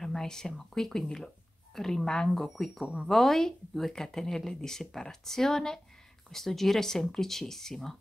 oramai siamo qui quindi lo rimango qui con voi 2 catenelle di separazione. Questo giro è semplicissimo.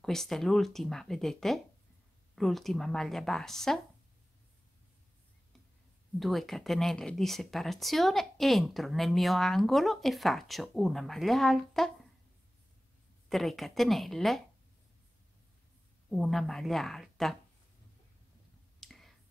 Questa è l'ultima vedete? L'ultima maglia bassa. 2 catenelle di separazione entro nel mio angolo e faccio una maglia alta 3 catenelle una maglia alta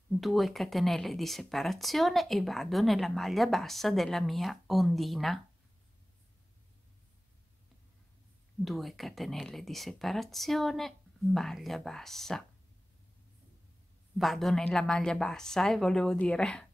2 catenelle di separazione e vado nella maglia bassa della mia ondina. 2 catenelle di separazione maglia bassa. Vado nella maglia bassa e eh, volevo dire.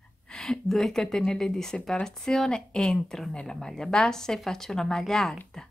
2 catenelle di separazione entro nella maglia bassa e faccio una maglia alta.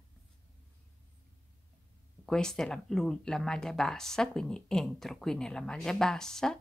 Questa è la, la maglia bassa quindi entro qui nella maglia bassa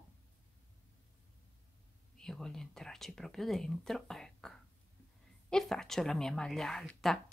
io voglio entrarci proprio dentro ecco. E faccio la mia maglia alta.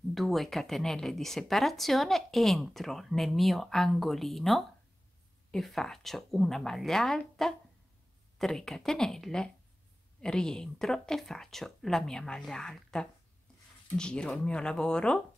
2 catenelle di separazione entro nel mio angolino e faccio una maglia alta 3 catenelle rientro e faccio la mia maglia alta. Giro il mio lavoro.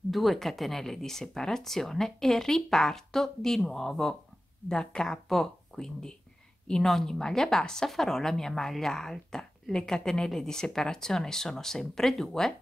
2 catenelle di separazione e riparto di nuovo da capo quindi in ogni maglia bassa farò la mia maglia alta. Le catenelle di separazione sono sempre due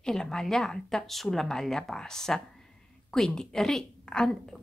e la maglia alta sulla maglia bassa. Quindi ri,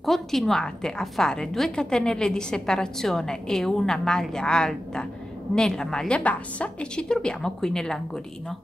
continuate a fare 2 catenelle di separazione e una maglia alta nella maglia bassa e ci troviamo qui nell'angolino.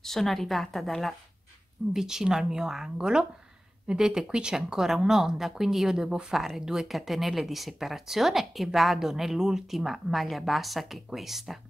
Sono arrivata dalla, vicino al mio angolo vedete qui c'è ancora un'onda quindi io devo fare 2 catenelle di separazione e vado nell'ultima maglia bassa che è questa.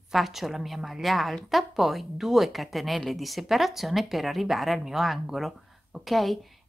Faccio la mia maglia alta poi 2 catenelle di separazione per arrivare al mio angolo ok?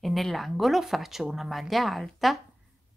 E nell'angolo faccio una maglia alta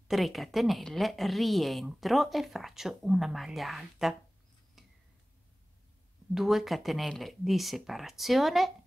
3 catenelle rientro e faccio una maglia alta. 2 catenelle di separazione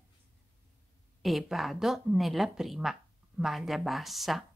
e vado nella prima maglia bassa.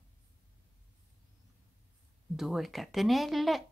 2 catenelle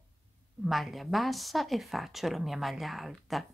maglia bassa e faccio la mia maglia alta.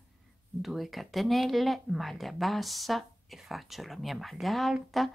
2 catenelle maglia bassa e faccio la mia maglia alta.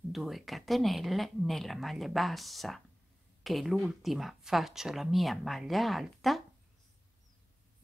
2 catenelle nella maglia bassa che è l'ultima faccio la mia maglia alta.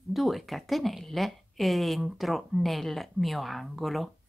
2 catenelle e entro nel mio angolo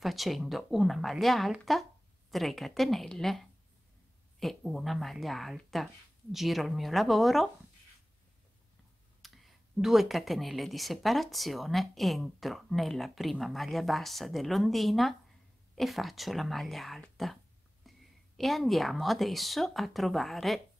facendo una maglia alta 3 catenelle e una maglia alta. Giro il mio lavoro 2 catenelle di separazione entro nella prima maglia bassa dell'ondina e faccio la maglia alta. E andiamo adesso a trovare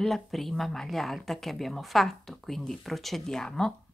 la prima maglia alta che abbiamo fatto quindi procediamo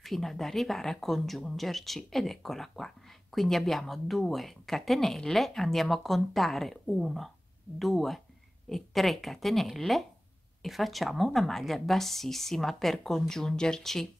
fino ad arrivare a congiungerci ed eccola qua. Quindi abbiamo 2 catenelle andiamo a contare 1 2 e 3 catenelle e facciamo una maglia bassissima per congiungerci.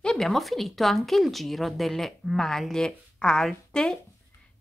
E abbiamo finito anche il giro delle maglie alte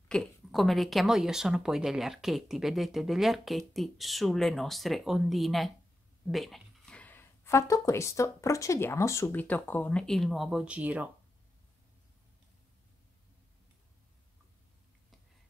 che come le chiamo io sono poi degli archetti. Vedete degli archetti sulle nostre ondine. Bene fatto questo procediamo subito con il nuovo giro.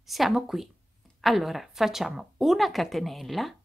Siamo qui. Allora facciamo una catenella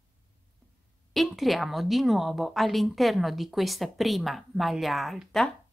entriamo di nuovo all'interno di questa prima maglia alta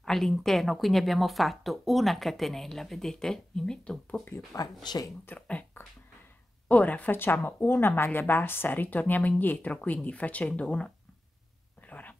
all'interno quindi abbiamo fatto una catenella vedete? Mi metto un po più al centro ecco ora facciamo una maglia bassa ritorniamo indietro quindi facendo una allora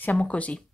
siamo così.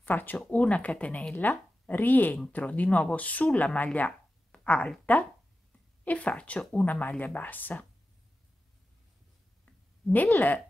Faccio una catenella rientro di nuovo sulla maglia alta e faccio una maglia bassa. Nel,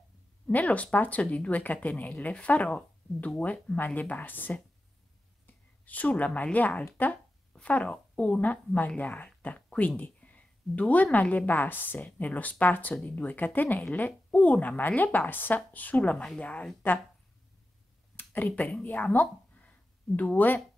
nello spazio di 2 catenelle farò 2 maglie basse. Sulla maglia alta farò una maglia alta quindi 2 maglie basse nello spazio di 2 catenelle una maglia bassa sulla maglia alta. Riprendiamo. 2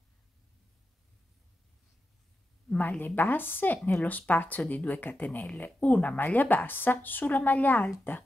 maglie basse nello spazio di 2 catenelle una maglia bassa sulla maglia alta.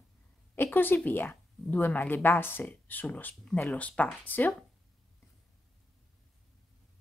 E così via. 2 maglie basse sullo, nello spazio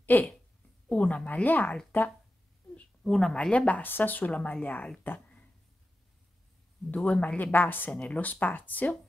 e una maglia alta una maglia bassa sulla maglia alta 2 maglie basse nello spazio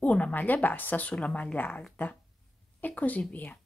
una maglia bassa sulla maglia alta e così via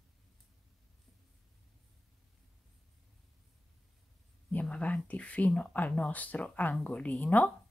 andiamo avanti fino al nostro angolino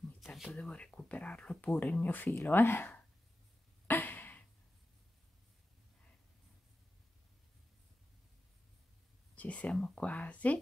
intanto devo recuperarlo pure il mio filo eh? Ci siamo quasi.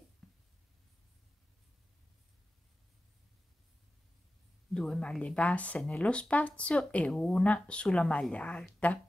Due maglie basse nello spazio e una sulla maglia alta.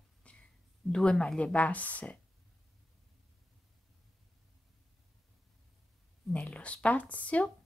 2 maglie basse nello spazio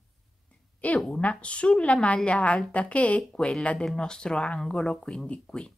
e una sulla maglia alta che è quella del nostro angolo quindi qui.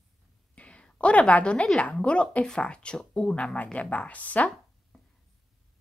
Ora vado nell'angolo e faccio una maglia bassa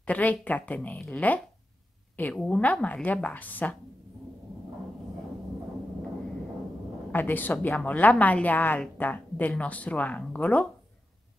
3 catenelle e una maglia bassa. Adesso abbiamo la maglia alta del nostro angolo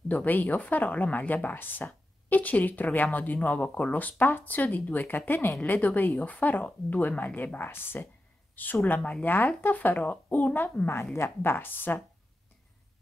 dove io farò la maglia bassa. E ci ritroviamo di nuovo con lo spazio di 2 catenelle dove io farò 2 maglie basse. Sulla maglia alta farò una maglia bassa.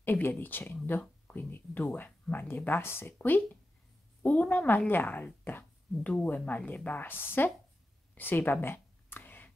E via dicendo. Quindi 2 maglie basse qui una maglia alta 2 maglie basse sì vabbè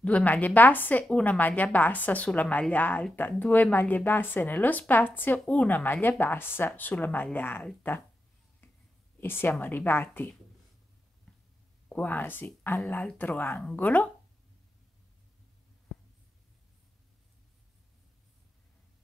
2 maglie basse, una maglia bassa sulla maglia alta, 2 maglie basse nello spazio, una maglia bassa sulla maglia alta. E siamo arrivati quasi all'altro angolo.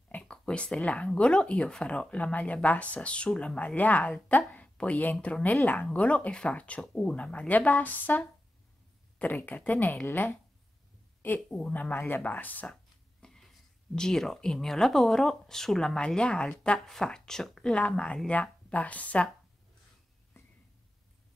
Ecco, questo è l'angolo, io farò la maglia bassa sulla maglia alta, poi entro nell'angolo e faccio una maglia bassa, 3 catenelle, e una maglia bassa. Giro il mio lavoro sulla maglia alta faccio la maglia bassa.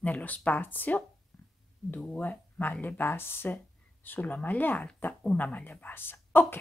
Nello spazio 2 maglie basse sulla maglia alta una maglia bassa. Ok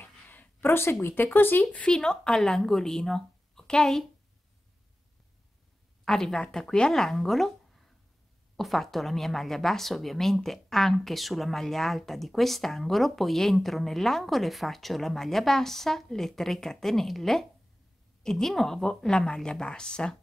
proseguite così fino all'angolino ok arrivata qui all'angolo ho fatto la mia maglia bassa ovviamente anche sulla maglia alta di quest'angolo poi entro nell'angolo e faccio la maglia bassa le 3 catenelle e di nuovo la maglia bassa.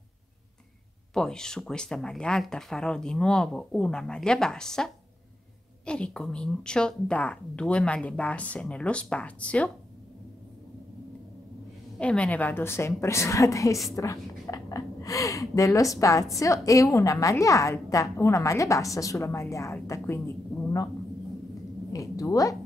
Poi su questa maglia alta farò di nuovo una maglia bassa e ricomincio da 2 maglie basse nello spazio e me ne vado sempre sulla destra dello spazio e una maglia alta, una maglia bassa sulla maglia alta, quindi 1 e 2,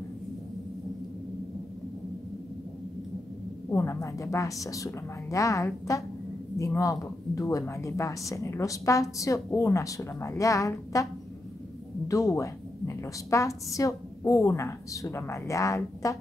una maglia bassa sulla maglia alta, di nuovo due maglie basse nello spazio, una sulla maglia alta, due nello spazio, una sulla maglia alta,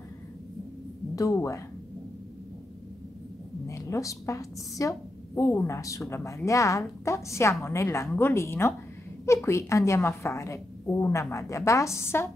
due nello spazio una sulla maglia alta siamo nell'angolino e qui andiamo a fare una maglia bassa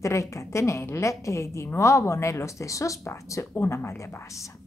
3 catenelle e di nuovo nello stesso spazio una maglia bassa.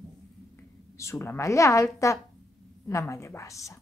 Sulla maglia alta la maglia bassa.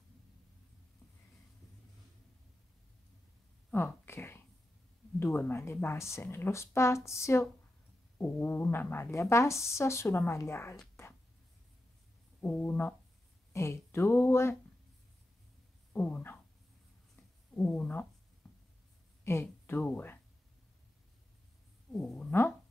Ok due maglie basse nello spazio una maglia bassa sulla maglia alta 1 e 2 1 1 e 2 1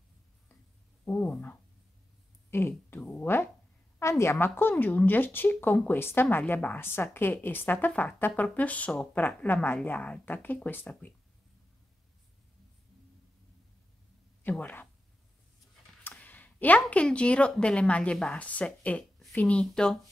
1 e 2 andiamo a congiungerci con questa maglia bassa che è stata fatta proprio sopra la maglia alta che è questa qui. E voilà. E anche il giro delle maglie basse è finito.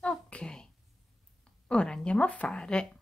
Ok, ora andiamo a fare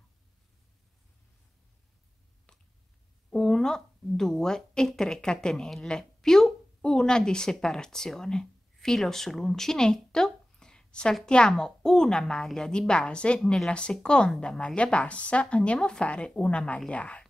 1, 2 e 3 catenelle più una di separazione. Filo sull'uncinetto, saltiamo una maglia di base, nella seconda maglia bassa andiamo a fare una maglia alta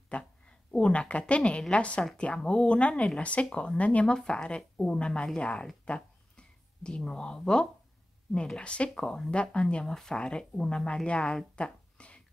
una catenella saltiamo una nella seconda andiamo a fare una maglia alta. Di nuovo nella seconda andiamo a fare una maglia alta.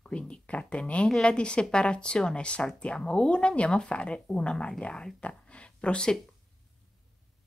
Quindi catenella di separazione saltiamo una andiamo a fare una maglia alta. Prose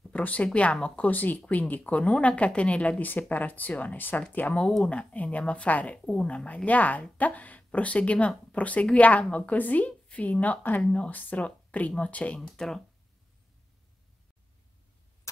proseguiamo così quindi con una catenella di separazione saltiamo una e andiamo a fare una maglia alta. Proseguiamo, proseguiamo così fino al nostro primo centro.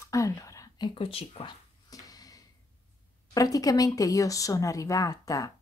Allora eccoci qua. Praticamente io sono arrivata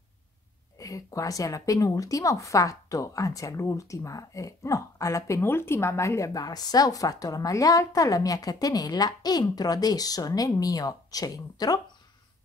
eh, quasi alla penultima ho fatto anzi all'ultima eh, no alla penultima maglia bassa ho fatto la maglia alta la mia catenella entro adesso nel mio centro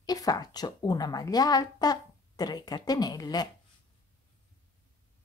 e faccio una maglia alta 3 catenelle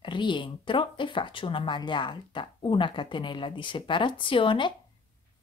rientro e faccio una maglia alta una catenella di separazione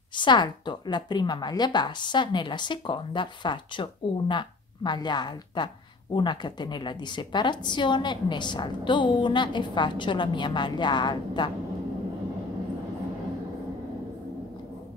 salto la prima maglia bassa nella seconda faccio una maglia alta una catenella di separazione ne salto una e faccio la mia maglia alta.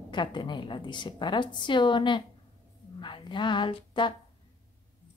Catenella di separazione maglia alta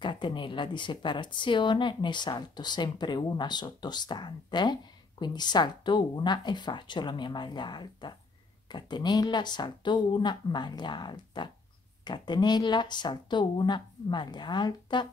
catenella di separazione ne salto sempre una sottostante quindi salto una e faccio la mia maglia alta. Catenella salto una maglia alta. Catenella salto una maglia alta.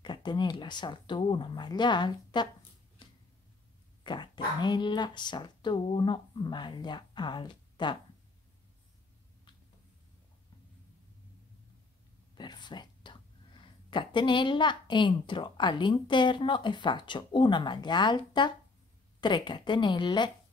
Catenella salto 1 maglia alta. Catenella salto 1 maglia alta. Perfetto catenella entro all'interno e faccio una maglia alta 3 catenelle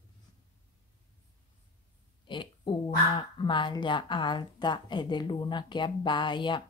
e una maglia alta ed è l'una che abbaia.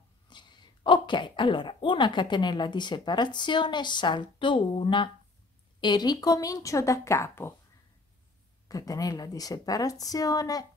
Ok allora una catenella di separazione salto una e ricomincio da capo. Catenella di separazione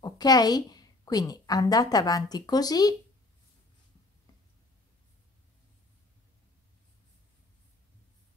ok? Quindi andate avanti così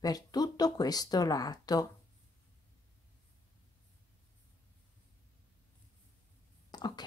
per tutto questo lato. Ok.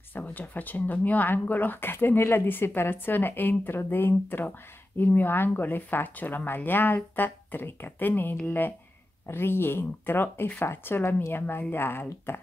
Stavo già facendo il mio angolo catenella di separazione entro dentro il mio angolo e faccio la maglia alta 3 catenelle rientro e faccio la mia maglia alta.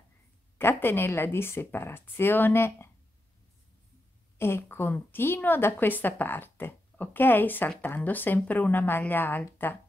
Catenella di separazione e continuo da questa parte ok? Saltando sempre una maglia alta.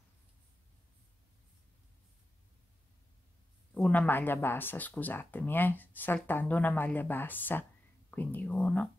Una maglia bassa scusatemi eh, saltando una maglia bassa. Quindi uno.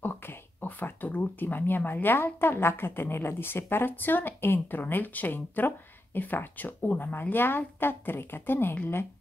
Ok ho fatto l'ultima mia maglia alta la catenella di separazione entro nel centro e faccio una maglia alta 3 catenelle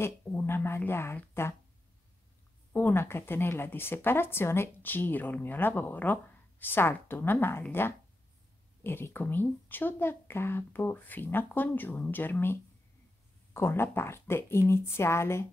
e una maglia alta. Una catenella di separazione giro il mio lavoro salto una maglia e ricomincio da capo fino a congiungermi con la parte iniziale.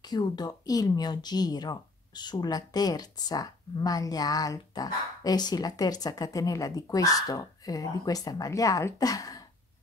Chiudo il mio giro sulla terza maglia alta, eh sì, la terza catenella di, questo, eh, di questa maglia alta,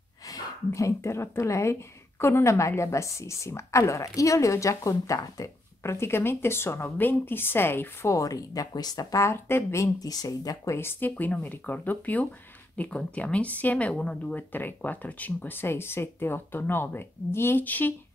mi ha interrotto lei, con una maglia bassissima. Allora, io le ho già contate, praticamente sono 26 fuori da questa parte 26 da questi e qui non mi ricordo più li contiamo insieme 1 2 3 4 5 6 7 8 9 10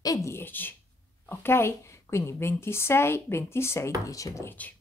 e 10 ok? Quindi 26 26 10 10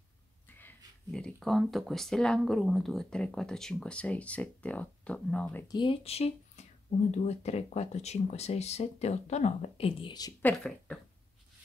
li riconto questo è l'angolo 1 2 3 4 5 6 7 8 9 10 1 2 3 4 5 6 7 8 9 e 10 perfetto.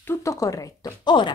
Tutto corretto. Ora.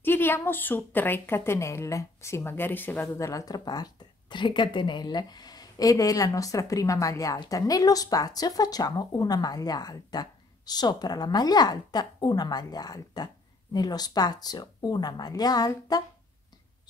Tiriamo su 3 catenelle. Sì magari se vado dall'altra parte. 3 catenelle. Ed è la nostra prima maglia alta. Nello spazio facciamo una maglia alta. Sopra la maglia alta una maglia alta. Nello spazio una maglia alta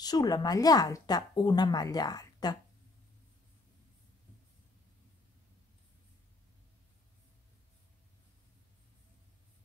sulla maglia alta una maglia alta.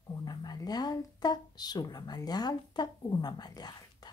Una maglia alta sulla maglia alta una maglia alta.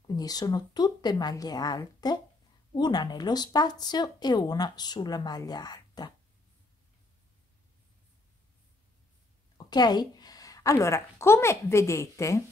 Quindi sono tutte maglie alte una nello spazio e una sulla maglia alta. Ok? Allora come vedete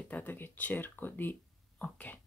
aspettate che cerco di ok.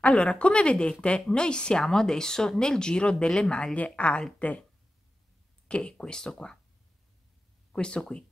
Allora come vedete noi siamo adesso nel giro delle maglie alte che è questo qua. Questo qui.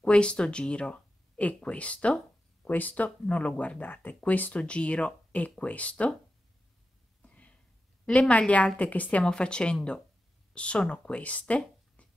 Questo giro e questo questo non lo guardate. Questo giro e questo. Le maglie alte che stiamo facendo sono queste.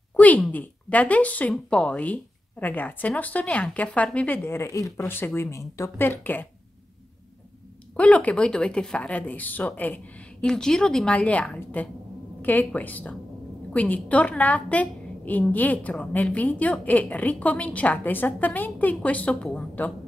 Quindi da adesso in poi ragazze non sto neanche a farvi vedere il proseguimento. Perché? Quello che voi dovete fare adesso è il giro di maglie alte che è questo. Quindi tornate indietro nel video e ricominciate esattamente in questo punto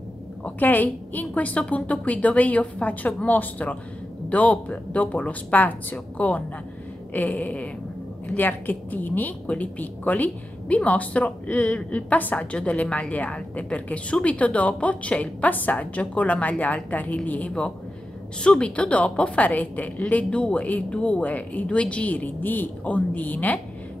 ok? In questo punto qui dove io faccio mostro dopo, dopo lo spazio con eh, gli archettini quelli piccoli vi mostro il, passaggio delle maglie alte perché subito dopo c'è il passaggio con la maglia alta a rilievo. Subito dopo farete le due i due i due giri di ondine.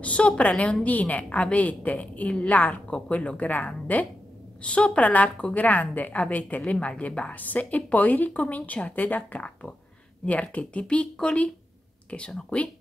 Sopra le ondine avete l'arco quello grande. Sopra l'arco grande avete le maglie basse e poi ricominciate da capo. Gli archetti piccoli che sono qui.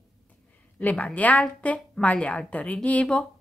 Le maglie alte maglia alta a rilievo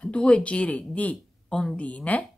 due giri di ondine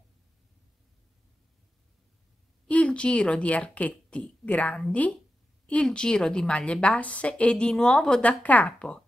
il giro di archetti grandi il giro di maglie basse e di nuovo da capo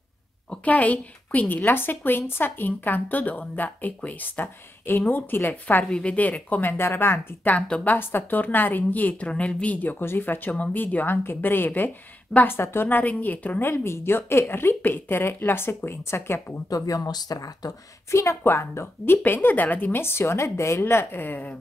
ok? Quindi la sequenza in canto d'onda è questa. È inutile farvi vedere come andare avanti tanto basta tornare indietro nel video così facciamo un video anche breve basta tornare indietro nel video e ripetere la sequenza che appunto vi ho mostrato. Fino a quando? Dipende dalla dimensione del eh,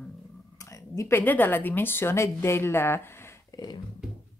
dipende dalla dimensione del eh,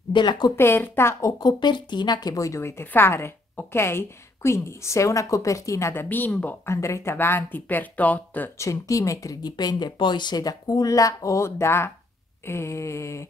della coperta o copertina che voi dovete fare ok? Quindi se una copertina da bimbo andrete avanti per tot centimetri, dipende poi se da culla o da, eh,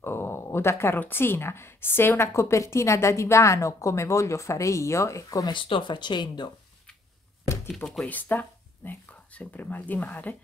o, o da carrozzina. Se una copertina da divano come voglio fare io e come sto facendo, tipo questa, ecco, sempre mal di mare,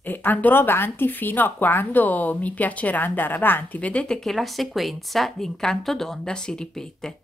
eh, andrò avanti fino a quando mi piacerà andare avanti. Vedete che la sequenza di incanto d'onda si ripete.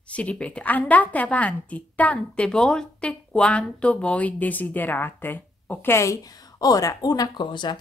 Si ripete. Andate avanti tante volte quanto voi desiderate ok? Ora una cosa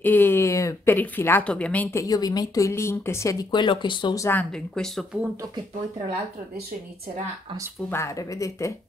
e per il filato ovviamente io vi metto il link sia di quello che sto usando in questo punto che poi tra l'altro adesso inizierà a sfumare vedete?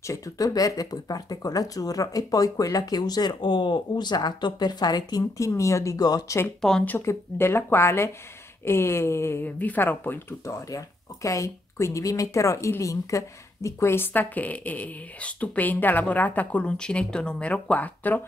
C'è tutto il verde poi parte con l'azzurro e poi quella che userò, ho usato per fare tintinnio di gocce il poncio che, della quale e vi farò poi il tutorial ok? Quindi vi metterò i link di questa che è stupenda lavorata con l'uncinetto numero 4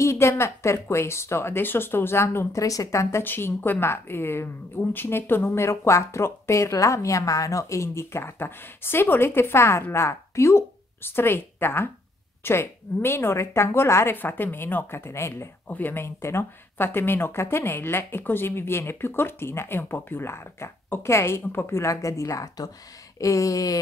idem per questo. Adesso sto usando un 375 ma eh, uncinetto numero 4 per la mia mano è indicata. Se volete farla più stretta cioè meno rettangolare fate meno catenelle ovviamente no? Fate meno catenelle e così vi viene più cortina e un po più larga ok? Un po più larga di lato e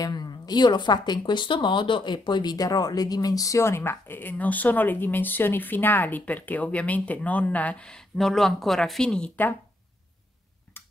ehm, io l'ho fatta in questo modo e poi vi darò le dimensioni ma eh, non sono le dimensioni finali perché ovviamente non, non l'ho ancora finita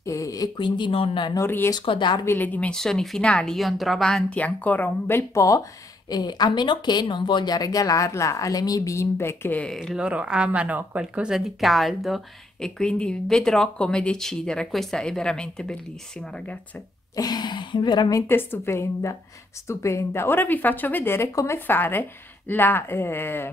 e, e quindi non, non riesco a darvi le dimensioni finali io andrò avanti ancora un bel po' eh, a meno che non voglia regalarla alle mie bimbe che loro amano qualcosa di caldo e quindi vedrò come decidere. Questa è veramente bellissima, ragazze. È veramente stupenda, stupenda. Ora vi faccio vedere come fare la, eh,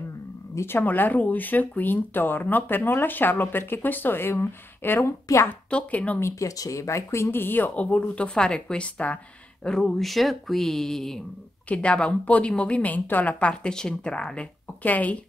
diciamo, la rouge qui intorno per non lasciarlo perché questo è un, era un piatto che non mi piaceva e quindi io ho voluto fare questa rouge qui che dava un po' di movimento alla parte centrale, ok?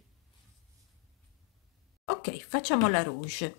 Ok, facciamo la rouge.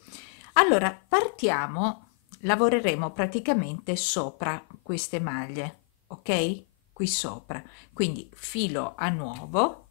Allora, partiamo, lavoreremo praticamente sopra queste maglie, ok? Qui sopra. Quindi filo a nuovo,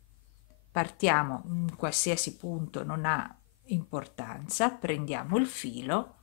partiamo in qualsiasi punto, non ha importanza, prendiamo il filo,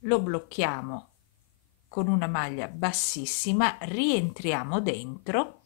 lo blocchiamo con una maglia bassissima, rientriamo dentro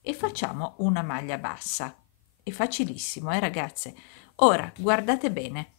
e facciamo una maglia bassa. È facilissimo, eh ragazze? Ora, guardate bene,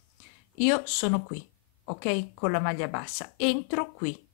io sono qui, ok? Con la maglia bassa, entro qui,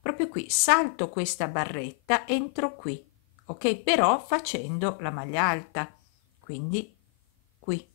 proprio qui, salto questa barretta, entro qui, ok? Però facendo la maglia alta, quindi qui.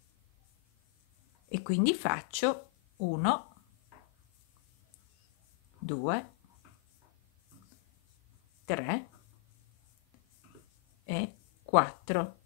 E quindi faccio 1, 2, 3 e 4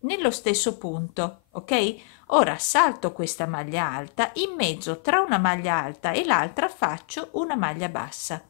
nello stesso punto ok ora salto questa maglia alta in mezzo tra una maglia alta e l'altra faccio una maglia bassa.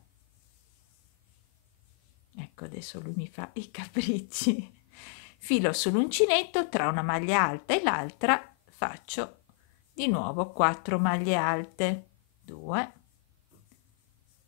Ecco adesso lui mi fa i capricci. Filo sull'uncinetto tra una maglia alta e l'altra faccio di nuovo 4 maglie alte. 2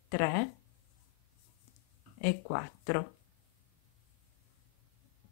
3 e 4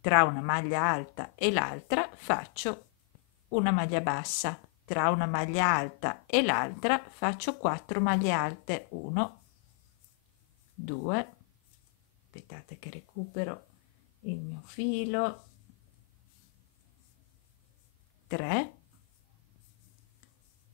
tra una maglia alta e l'altra faccio una maglia bassa tra una maglia alta e l'altra faccio 4 maglie alte. 1 2 aspettate che recupero il mio filo. 3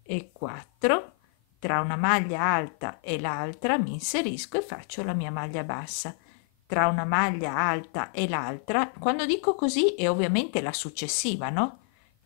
e 4 tra una maglia alta e l'altra mi inserisco e faccio la mia maglia bassa. Tra una maglia alta e l'altra quando dico così è ovviamente la successiva no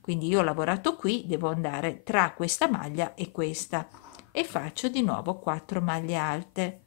quindi io ho lavorato qui devo andare tra questa maglia e questa e faccio di nuovo 4 maglie alte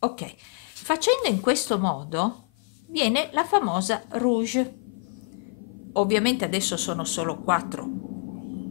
ok facendo in questo modo viene la famosa rouge. Ovviamente adesso sono solo quattro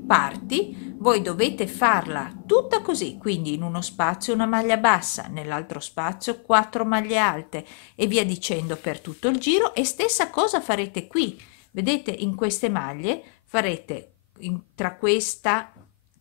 parti, voi dovete farla tutta così, quindi in uno spazio una maglia bassa, nell'altro spazio quattro maglie alte e via dicendo per tutto il giro e stessa cosa farete qui. Vedete in queste maglie farete in, tra questa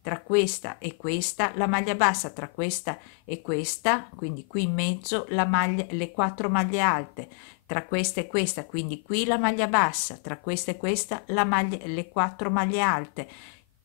tra questa e questa, la maglia bassa tra questa e questa, quindi qui in mezzo la maglia, le quattro maglie alte, tra questa e questa, quindi qui la maglia bassa, tra questa e questa la maglia, le quattro maglie alte.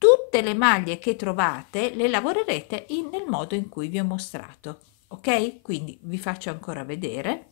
Tutte le maglie che trovate le lavorerete in, nel modo in cui vi ho mostrato, ok? Quindi vi faccio ancora vedere.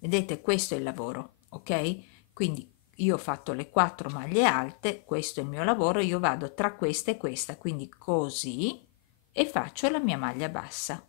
Vedete, questo è il lavoro, ok? Quindi io ho fatto le quattro maglie alte, questo è il mio lavoro, io vado tra questa e questa, quindi così, e faccio la mia maglia bassa.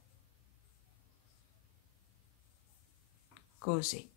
così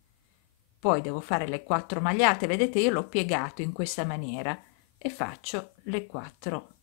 poi devo fare le quattro magliate vedete io l'ho piegato in questa maniera e faccio le quattro.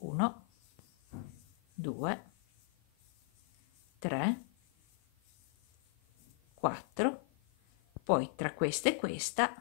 1 2 3 4 poi tra questa e questa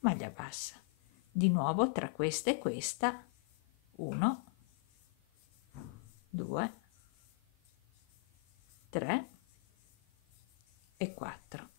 maglia bassa. Di nuovo tra questa e questa 1 2 3 e 4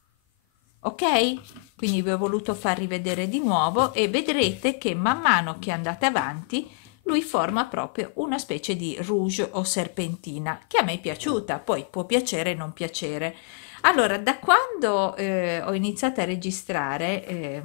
ok? Quindi vi ho voluto far rivedere di nuovo e vedrete che man mano che andate avanti lui forma proprio una specie di rouge o serpentina che a me è piaciuta poi può piacere o non piacere. Allora da quando eh, ho iniziato a registrare eh,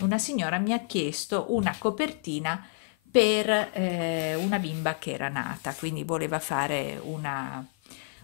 una signora mi ha chiesto una copertina per eh, una bimba che era nata quindi voleva fare una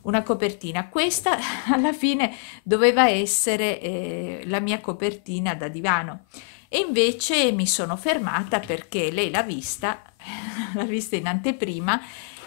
una copertina. Questa alla fine doveva essere eh, la mia copertina da divano e invece mi sono fermata perché lei l'ha vista, l'ha vista in anteprima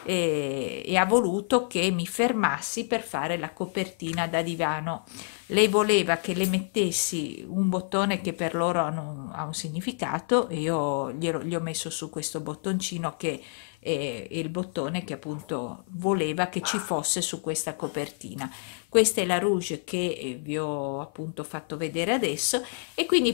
e, e, ha voluto che mi fermassi per fare la copertina da divano. Lei voleva che le mettessi un bottone che per loro hanno, ha un significato e io gli ho messo su questo bottoncino che e, e il bottone che appunto voleva che ci fosse su questa copertina. Questa è la rouge che eh, vi ho appunto fatto vedere adesso e quindi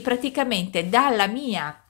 praticamente dalla mia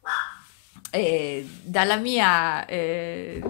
eh, dalla mia eh,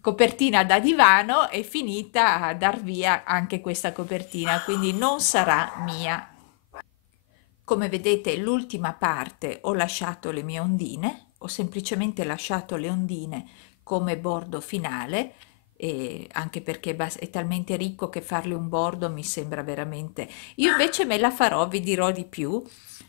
copertina da divano è finita a dar via anche questa copertina quindi non sarà mia come vedete l'ultima parte ho lasciato le mie ondine ho semplicemente lasciato le ondine come bordo finale anche perché è talmente ricco che farle un bordo mi sembra veramente. Io invece me la farò vi dirò di più.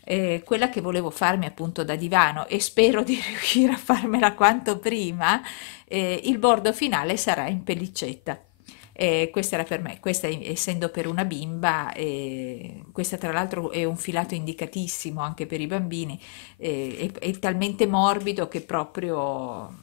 Eh, quella che volevo farmi appunto da divano e spero di riuscire a farmela quanto prima eh, il bordo finale sarà in pellicetta. Eh, questa era per me, questa essendo per una bimba, eh, questa tra l'altro è un filato indicatissimo anche per i bambini, eh, è, è, talmente morbido che proprio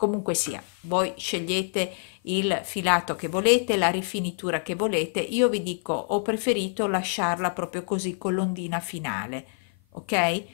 comunque sia, voi scegliete il filato che volete, la rifinitura che volete, io vi dico ho preferito lasciarla proprio così con l'ondina finale, ok? E,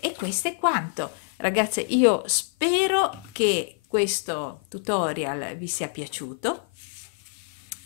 e questo è quanto. Ragazze, io spero che questo tutorial vi sia piaciuto.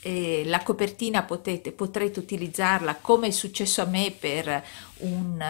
E la copertina potete, potrete utilizzarla come è successo a me per un,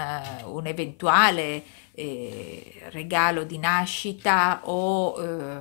un eventuale eh, regalo di nascita o, eh,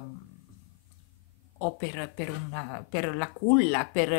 o per, per, una, per, la culla, per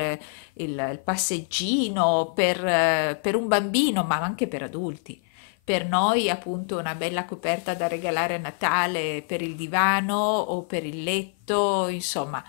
il, il passeggino, per, per un bambino, ma anche per adulti per noi appunto una bella coperta da regalare a Natale per il divano o per il letto, insomma.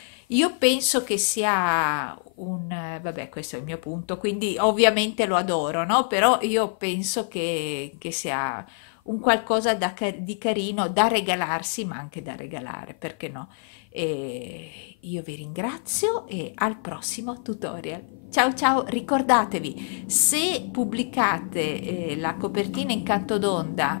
Io penso che sia un, vabbè, questo è il mio punto, quindi ovviamente lo adoro, no? Però io penso che, che sia un qualcosa da, di carino da regalarsi, ma anche da regalare, perché no? E io vi ringrazio e al prossimo tutorial. Ciao ciao, ricordatevi, se pubblicate eh, la copertina in canto d'onda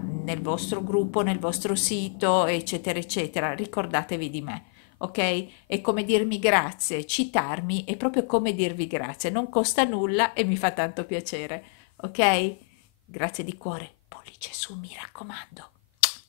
nel vostro gruppo, nel vostro sito, eccetera, eccetera, ricordatevi di me, ok? È come dirmi grazie, citarmi è proprio come dirvi grazie, non costa nulla e mi fa tanto piacere, ok? Grazie di cuore pollice su, mi raccomando.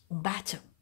Un bacio.